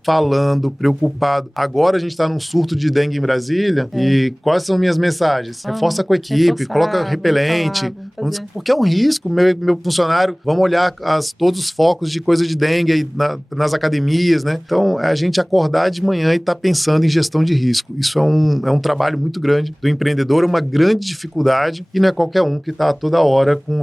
falando, preocupado. Agora a gente está num surto de dengue em Brasília É. e quais são minhas mensagens? Ah, Reforça com a equipe, coloca repelente, vamos. Porque é um risco, meu, meu funcionário, vamos olhar as, todos os focos de coisa de dengue aí na- nas academias, né? Então, é a gente acordar de manhã e estar pensando em gestão de risco. Isso é um, é um trabalho muito grande do empreendedor, é uma grande dificuldade e não é qualquer um que está toda hora com um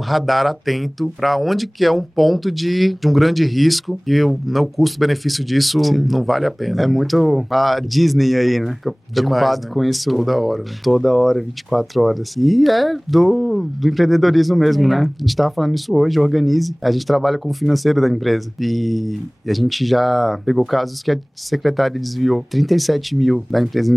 radar atento para onde que é um ponto de, de um grande risco e o, não, o custo-benefício disso Sim. não vale a pena. É muito a Disney aí, né? Demais, preocupado né? com isso Toda hora, né? toda hora, 24 horas. E é do, do empreendedorismo mesmo, Legal. né? A gente estava falando isso hoje, organize. A gente trabalha como financeiro da empresa. E, e a gente já pegou casos que a secretária desviou 37 mil da empresa em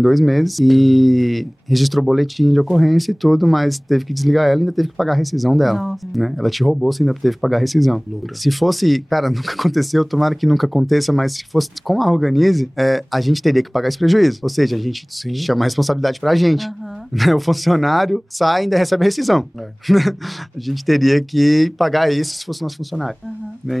dois meses e registrou boletim de ocorrência e tudo, mas teve que desligar ela e ainda teve que pagar a rescisão dela. Nossa. Né? Ela te roubou, você ainda teve que pagar a rescisão. Se fosse, cara, nunca aconteceu, tomara que nunca aconteça, mas se fosse com a Organize, é, a gente teria que pagar esse prejuízo. Ou seja, a gente Sim. chama a responsabilidade pra gente. Né? O funcionário sai e ainda recebe a rescisão. É. a gente teria que pagar isso se fosse nosso funcionário. Aham. né?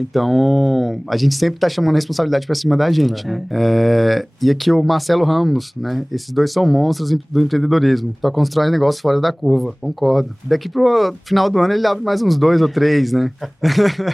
Então, a gente sempre tá chamando a responsabilidade pra cima da gente. É. né? É, e aqui o Marcelo Ramos, né? Esses dois são monstros do empreendedorismo. Só constrói negócio fora da curva. Concordo. Daqui pro final do ano ele abre mais uns dois ou três, né?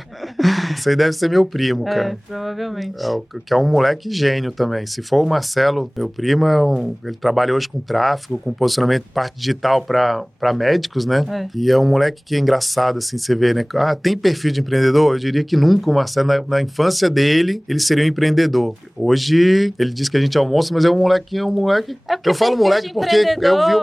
Isso aí deve ser meu primo, É, cara. provavelmente. É, o- que é um moleque gênio também. Se for o Marcelo, meu primo, é um- ele trabalha hoje com tráfego, com posicionamento, parte digital para médicos, né? É. E é um moleque que é engraçado, assim, você vê, né? Ah, tem perfil de empreendedor? Eu diria que nunca o Marcelo, na, na infância dele, ele seria um empreendedor. Hoje, ele diz que a gente é monstro, mas é um moleque, é um moleque... É Eu falo moleque de porque eu vi o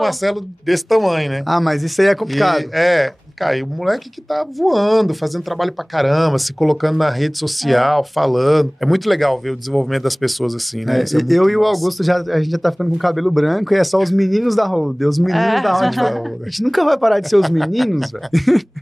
Marcelo desse tamanho, né? Ah, mas isso aí é complicado. E, é, cara, e o moleque que tá voando, fazendo trabalho pra caramba, se colocando na rede social, falando. É muito legal ver o desenvolvimento das pessoas assim, né? É, Isso é muito eu e o massa. Augusto, já, a gente já tá ficando com cabelo branco e é só os meninos da Holder. Os meninos É. da Holder. A gente nunca vai parar de ser os meninos, velho.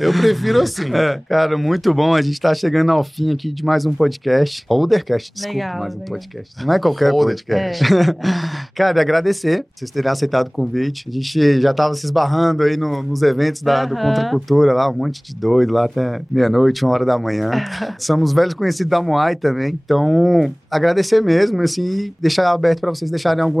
Eu prefiro assim. É, cara, muito bom. A gente tá chegando ao fim aqui de mais um podcast. Holdercast, desculpa, Legal, mais um legal. podcast. Não é qualquer Holder. podcast. É. Cara, agradecer vocês terem aceitado o convite. A gente já tava se esbarrando aí no- nos eventos da, do Aham. Contra Cultura lá, um monte de doido lá até meia-noite, uma hora da manhã. Somos velhos conhecidos da Moai também. Então, agradecer mesmo, assim, e deixar aberto para vocês deixarem algum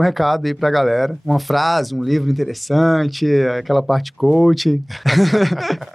recado aí pra galera. Uma frase, um livro interessante, aquela parte coach.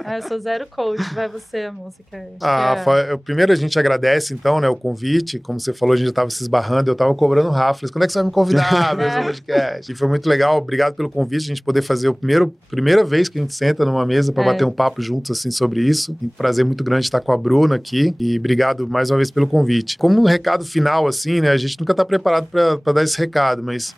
Ah, eu sou zero coach, vai você, a música. Ah, é- primeiro a gente agradece, então, né, o convite. Como você falou, a gente já estava se esbarrando, eu estava cobrando Rafa. Quando é que você vai me convidar esse podcast? E foi muito legal, obrigado pelo convite, a gente poder fazer o primeiro, primeira vez que a gente senta numa mesa para É. bater um papo juntos, assim, sobre isso. Um prazer muito grande estar com a Bruna aqui e obrigado mais uma vez pelo convite. Como um recado final, assim, né, a gente nunca está preparado para dar esse recado, mas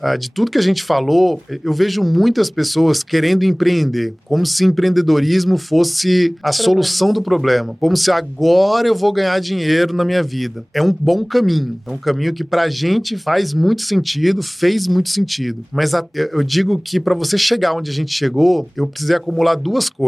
ah, de tudo que a gente falou, eu vejo muitas pessoas querendo empreender, como se empreendedorismo fosse a Problema. solução do problema, como se agora eu vou ganhar dinheiro na minha vida. É um bom caminho, é um caminho que pra gente faz muito sentido, fez muito sentido. Mas a- eu digo que pra você chegar onde a gente chegou, eu precisei acumular duas coisas: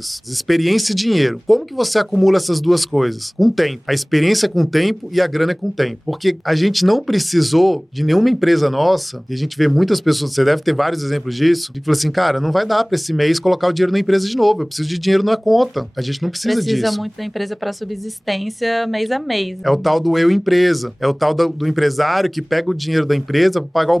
experiência e dinheiro. Como que você acumula essas duas coisas? Com tempo. A experiência é com tempo e a grana é com tempo. Porque a gente não precisou de nenhuma empresa nossa, e a gente vê muitas pessoas, você deve ter vários exemplos disso, de que fala assim, cara, não vai dar pra esse mês colocar o dinheiro na empresa de novo. Eu preciso de dinheiro na conta. A gente não precisa, Precisa disso. muito da empresa para subsistência mês a mês. É o tal do eu empresa. É o tal do, do empresário que pega o dinheiro da empresa para pagar o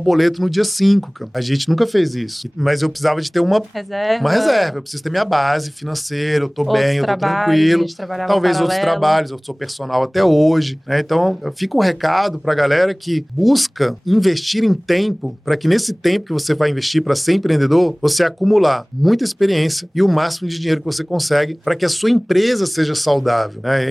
boleto no dia 5. cara. A gente nunca fez isso. Mas eu precisava de ter uma, reserva. uma reserva. Eu preciso ter minha base financeira, eu tô outros bem, eu tô tranquilo. Talvez outros trabalhos, eu sou personal até hoje. né? Então, fica um recado para a galera que busca investir em tempo, para que nesse tempo que você vai investir para ser empreendedor, você acumular muita experiência e o máximo de dinheiro que você consegue para que a sua empresa seja saudável. né? É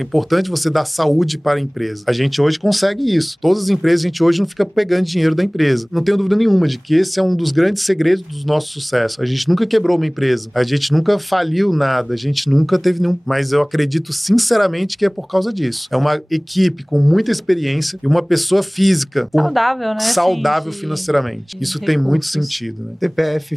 importante você dar saúde para a empresa. A gente hoje consegue isso. Todas as empresas, a gente hoje não fica pegando dinheiro da empresa. Não tenho dúvida nenhuma de que esse é um dos grandes segredos do nosso sucesso. A gente nunca quebrou uma empresa. A gente nunca faliu nada. A gente nunca teve nenhum. Mas eu acredito sinceramente que é por causa disso. É uma equipe com muita experiência e uma pessoa física Saudável, né? saudável assim, de- financeiramente. de Isso tem muito recursos. sentido, né? CPF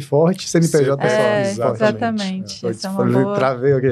forte, CNPJ É, forte. Exatamente. exatamente. É. Essa é uma boa... Travei aqui.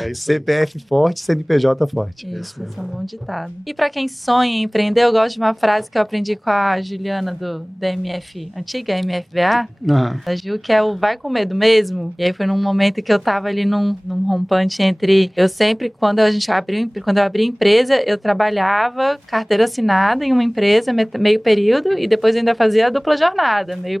É isso aí. CPF forte, CNPJ forte. Isso, esse é um bom ditado. E para quem sonha em empreender, eu gosto de uma frase que eu aprendi com a Juliana do DMF, antiga MFBA, Aham. da Ju, que é o vai com medo mesmo. E aí foi num momento que eu tava ali num, num rompante entre. Eu sempre, quando a gente abriu, quando eu abri empresa, eu trabalhava carteira assinada em uma empresa, meio período, e depois ainda fazia a dupla jornada, meio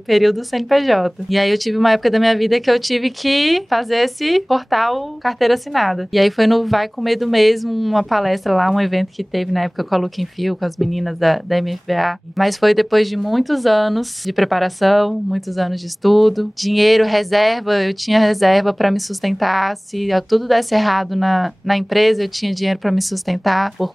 período CNPJ. E aí eu tive uma época da minha vida que eu tive que fazer esse portal carteira assinada. E aí foi no Vai com Medo mesmo, uma palestra lá, um evento que teve na época com a Look Feel, com as meninas da, da MFBA. Mas foi depois de muitos anos de preparação, muitos anos de estudo, dinheiro, reserva, eu tinha reserva para me sustentar. Se tudo desse errado na, na empresa, eu tinha dinheiro para me sustentar por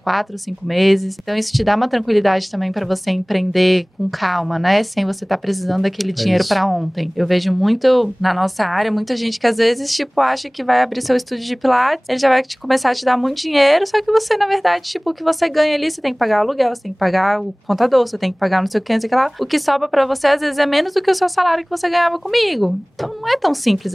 quatro, cinco meses. Então isso te dá uma tranquilidade também para você empreender com calma, né? Sem você estar precisando daquele dinheiro isso. para ontem. Eu vejo muito na nossa área, muita gente que às vezes tipo acha que vai abrir seu estúdio de pilates, ele já vai te começar a te dar muito dinheiro, só que você na verdade, tipo, o que você ganha ali, você tem que pagar aluguel, você tem que pagar o contador, você tem que pagar não sei o que, não sei o que lá. O que sobra para você às vezes é menos do que o seu salário que você ganhava comigo. Então não é tão simples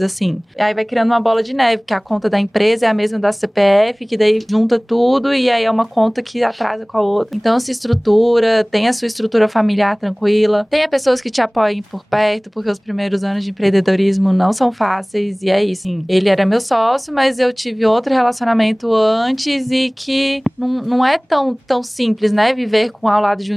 assim. E aí vai criando uma bola de neve, que a conta da empresa é a mesma da CPF, que daí junta tudo e aí é uma conta que atrasa com a outra. Então se estrutura, tem a sua estrutura familiar tranquila, tenha pessoas que te apoiem por perto, porque os primeiros anos de empreendedorismo não são fáceis e é isso. Sim, ele era meu sócio, mas eu tive outro relacionamento antes e que não, não é tão, tão simples, né? Viver com ao lado de um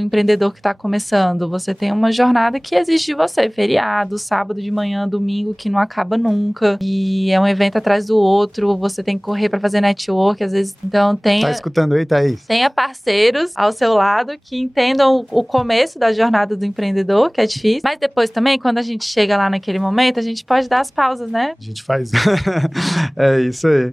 empreendedor que está começando. Você tem uma jornada que exige de você, feriado, sábado de manhã, domingo, que não acaba nunca. E é um evento atrás do outro, você tem que correr para fazer network, às vezes. Então tem. Tá escutando aí, Thaís? Tenha parceiros ao seu lado que entendam o começo da jornada do empreendedor, que é difícil. Mas depois também, quando a gente chega lá naquele momento, a gente pode dar as pausas, né? A gente faz isso. é isso aí.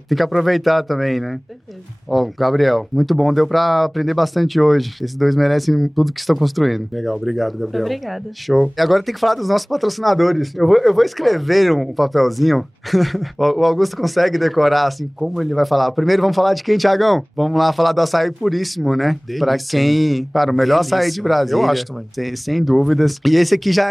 Tem que aproveitar também, né? Certeza. Ó, Gabriel, muito bom. Deu para aprender bastante hoje. Esses dois merecem tudo que estão construindo. Legal, obrigado, Gabriel. Obrigada. Show. E agora tem que falar dos nossos patrocinadores. Eu vou, eu vou escrever um, papelzinho. o Augusto consegue decorar, assim, como ele vai falar. Primeiro vamos falar de quem, Tiagão? Vamos lá falar do açaí puríssimo, né? Para quem... Cara, o melhor Delícia. açaí de Brasília. Eu acho também. Sem, sem dúvidas. E esse aqui já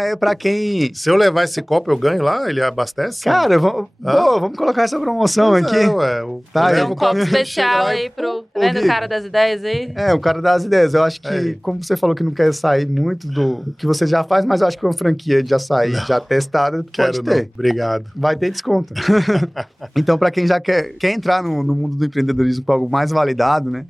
é para quem... Se eu levar esse copo, eu ganho lá? Ele abastece? Cara, vamos, ah. boa, vamos colocar essa promoção pois aqui. É, ué, o, tá aí. um copo especial aí pro... Tá vendo o cara das ideias aí? É, o cara das ideias. Eu acho que, é. como você falou que não quer sair muito do que você já faz, mas eu acho que uma franquia de açaí não. já testada pode ter. Não. Obrigado. Vai ter desconto. então, para quem já quer, quer entrar no, no, mundo do empreendedorismo com algo mais validado, né?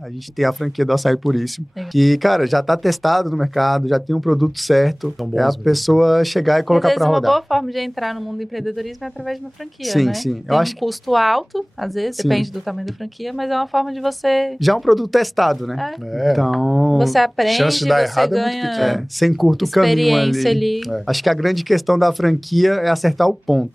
A gente tem a franquia do Açaí Puríssimo, Legal. que, cara, já tá testado no mercado, já tem um produto certo. é a mesmo. pessoa chegar e colocar para rodar. uma boa forma de entrar no mundo do empreendedorismo é através de uma franquia, sim, né? Sim, sim. Eu acho um custo alto, às vezes, sim. depende do tamanho da franquia, mas é uma forma de você... Já é um produto testado, né? É. Então... Você aprende, Chance de dar errado ganha... é muito pequena. É, sem curto caminho ali. ali. É. Acho que a grande questão da franquia é acertar o ponto,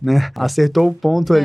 né? Acertou o ponto é.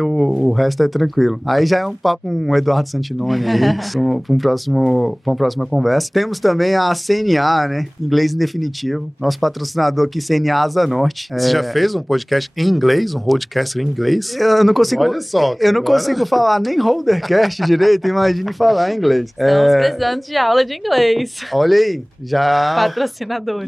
O, o, resto é tranquilo. Aí já é um papo com o Eduardo Santinoni aí, para um próximo, uma próxima conversa. Temos também a CNA, né? Inglês em definitivo. Nosso patrocinador aqui, CNA Asa Norte. Você é... já fez um podcast em inglês, um roadcast em inglês? Eu não consigo. Olha só. Eu não agora... consigo falar nem holdercast direito, imagine falar em inglês. Estamos é... precisando de aula de inglês. Olha aí, já. Patrocinador.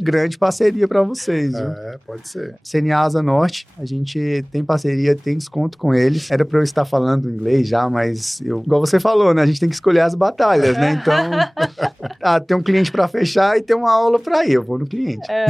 Grande parceria para vocês. Viu? É, pode ser. CNA Asa Norte, a gente tem parceria, tem desconto com eles. Era para eu estar falando inglês já, mas eu, igual você falou, né? A gente tem que escolher as batalhas, né? Então, ah, tem um cliente para fechar e tem uma aula para ir. Eu vou no cliente. É.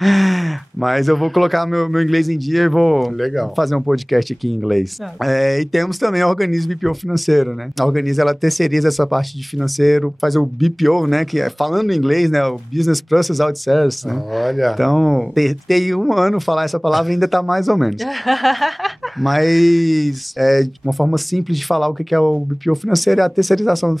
mas eu vou colocar meu, meu inglês em dia e vou Legal. fazer um podcast aqui em inglês. É, e temos também a Organismo BPO Financeiro, né? A Organismo, ela terceiriza essa parte de financeiro, faz o BPO, né? Que é, falando em inglês, né? O Business Process Outsource, né? Olha. Então, ter um ano falar essa palavra ainda tá mais ou menos. Mas é uma forma simples de falar o que é o BPO financeiro é a terceirização do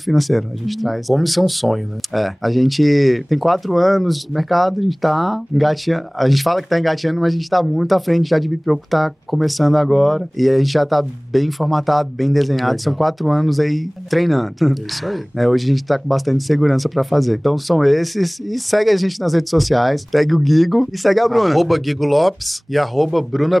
financeiro. A gente uhum. traz. Como isso é um sonho, né? É. A gente tem quatro anos no mercado, a gente tá engateando. A gente fala que tá engateando, mas a gente tá muito à frente já de BPO que tá começando agora. E a gente já tá bem formatado, bem desenhado. São quatro anos aí treinando. Isso aí. É, hoje a gente tá com bastante segurança para fazer. Então são esses. E segue a gente nas redes sociais. Segue o Gigo e segue a Bruna. Arroba Gigo Lopes e arroba Bruna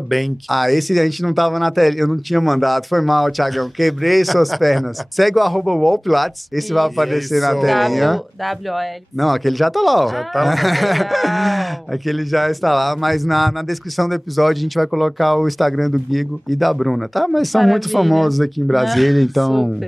Bank. Ah, esse a gente não tava na tela. Eu não tinha mandado. Foi mal, Thiagão. Quebrei suas pernas. Segue o arroba Wallpilates. Esse Isso. vai aparecer na telinha. W-O-L. Não, aquele já tá lá, ó. Já tá lá. aquele já está lá. Mas na, na descrição do episódio a gente vai colocar o Instagram do Gigo e da Bruna, tá? Mas são Maravilha. muito famosos aqui em Brasília, ah, então...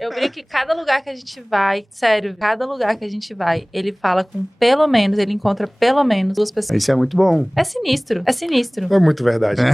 Eu brinco que cada lugar que a gente vai, sério, cada lugar que a gente vai, ele fala com pelo menos, ele encontra pelo menos duas pessoas. Isso é muito bom. É sinistro, é sinistro. É muito verdade. Né?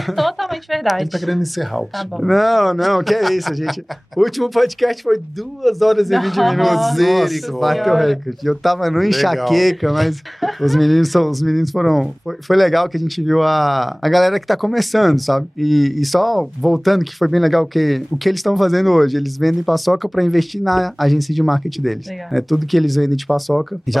É totalmente verdade. Ele tá querendo encerrar o tá bom. Não, não, que é isso, gente. O último podcast foi duas horas e vinte minutos. Nossa, bateu o recorde. Eu tava no enxaqueca, mas os meninos, são, os meninos foram... Foi, foi, legal que a gente viu a, a galera que tá começando, sabe? E, e só voltando, que foi bem legal, que o que eles estão fazendo hoje, eles vendem paçoca para investir na agência de marketing deles. Legal. É tudo que eles vendem de paçoca, já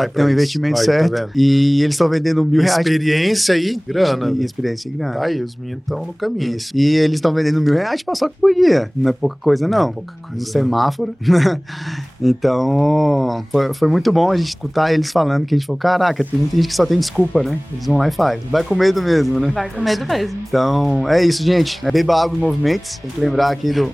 Vai tem um investimento Vai, tá certo. Tá e eles estão vendendo mil reais. Experiência e grana. E experiência e grana. Tá aí, os meninos estão no caminho. Isso. E eles estão vendendo mil reais de paçoca por dia. Não é pouca coisa, não. não é pouca coisa. No semáforo. então, foi, foi muito bom a gente escutar eles falando que a gente falou: caraca, tem muita gente que só tem desculpa, né? Eles vão lá e faz. Vai com medo mesmo, né? Vai com medo mesmo. Então, é isso, gente. Beba água em movimentos. Tem que lembrar aqui do.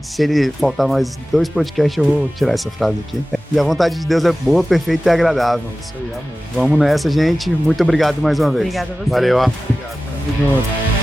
Se ele faltar mais dois podcasts, eu vou tirar essa frase aqui. E a vontade de Deus é boa, perfeita e agradável. Isso aí, amém. Vamos nessa, gente. Muito obrigado mais uma vez. Obrigada a você. Valeu, ó. Obrigado. Tamo junto.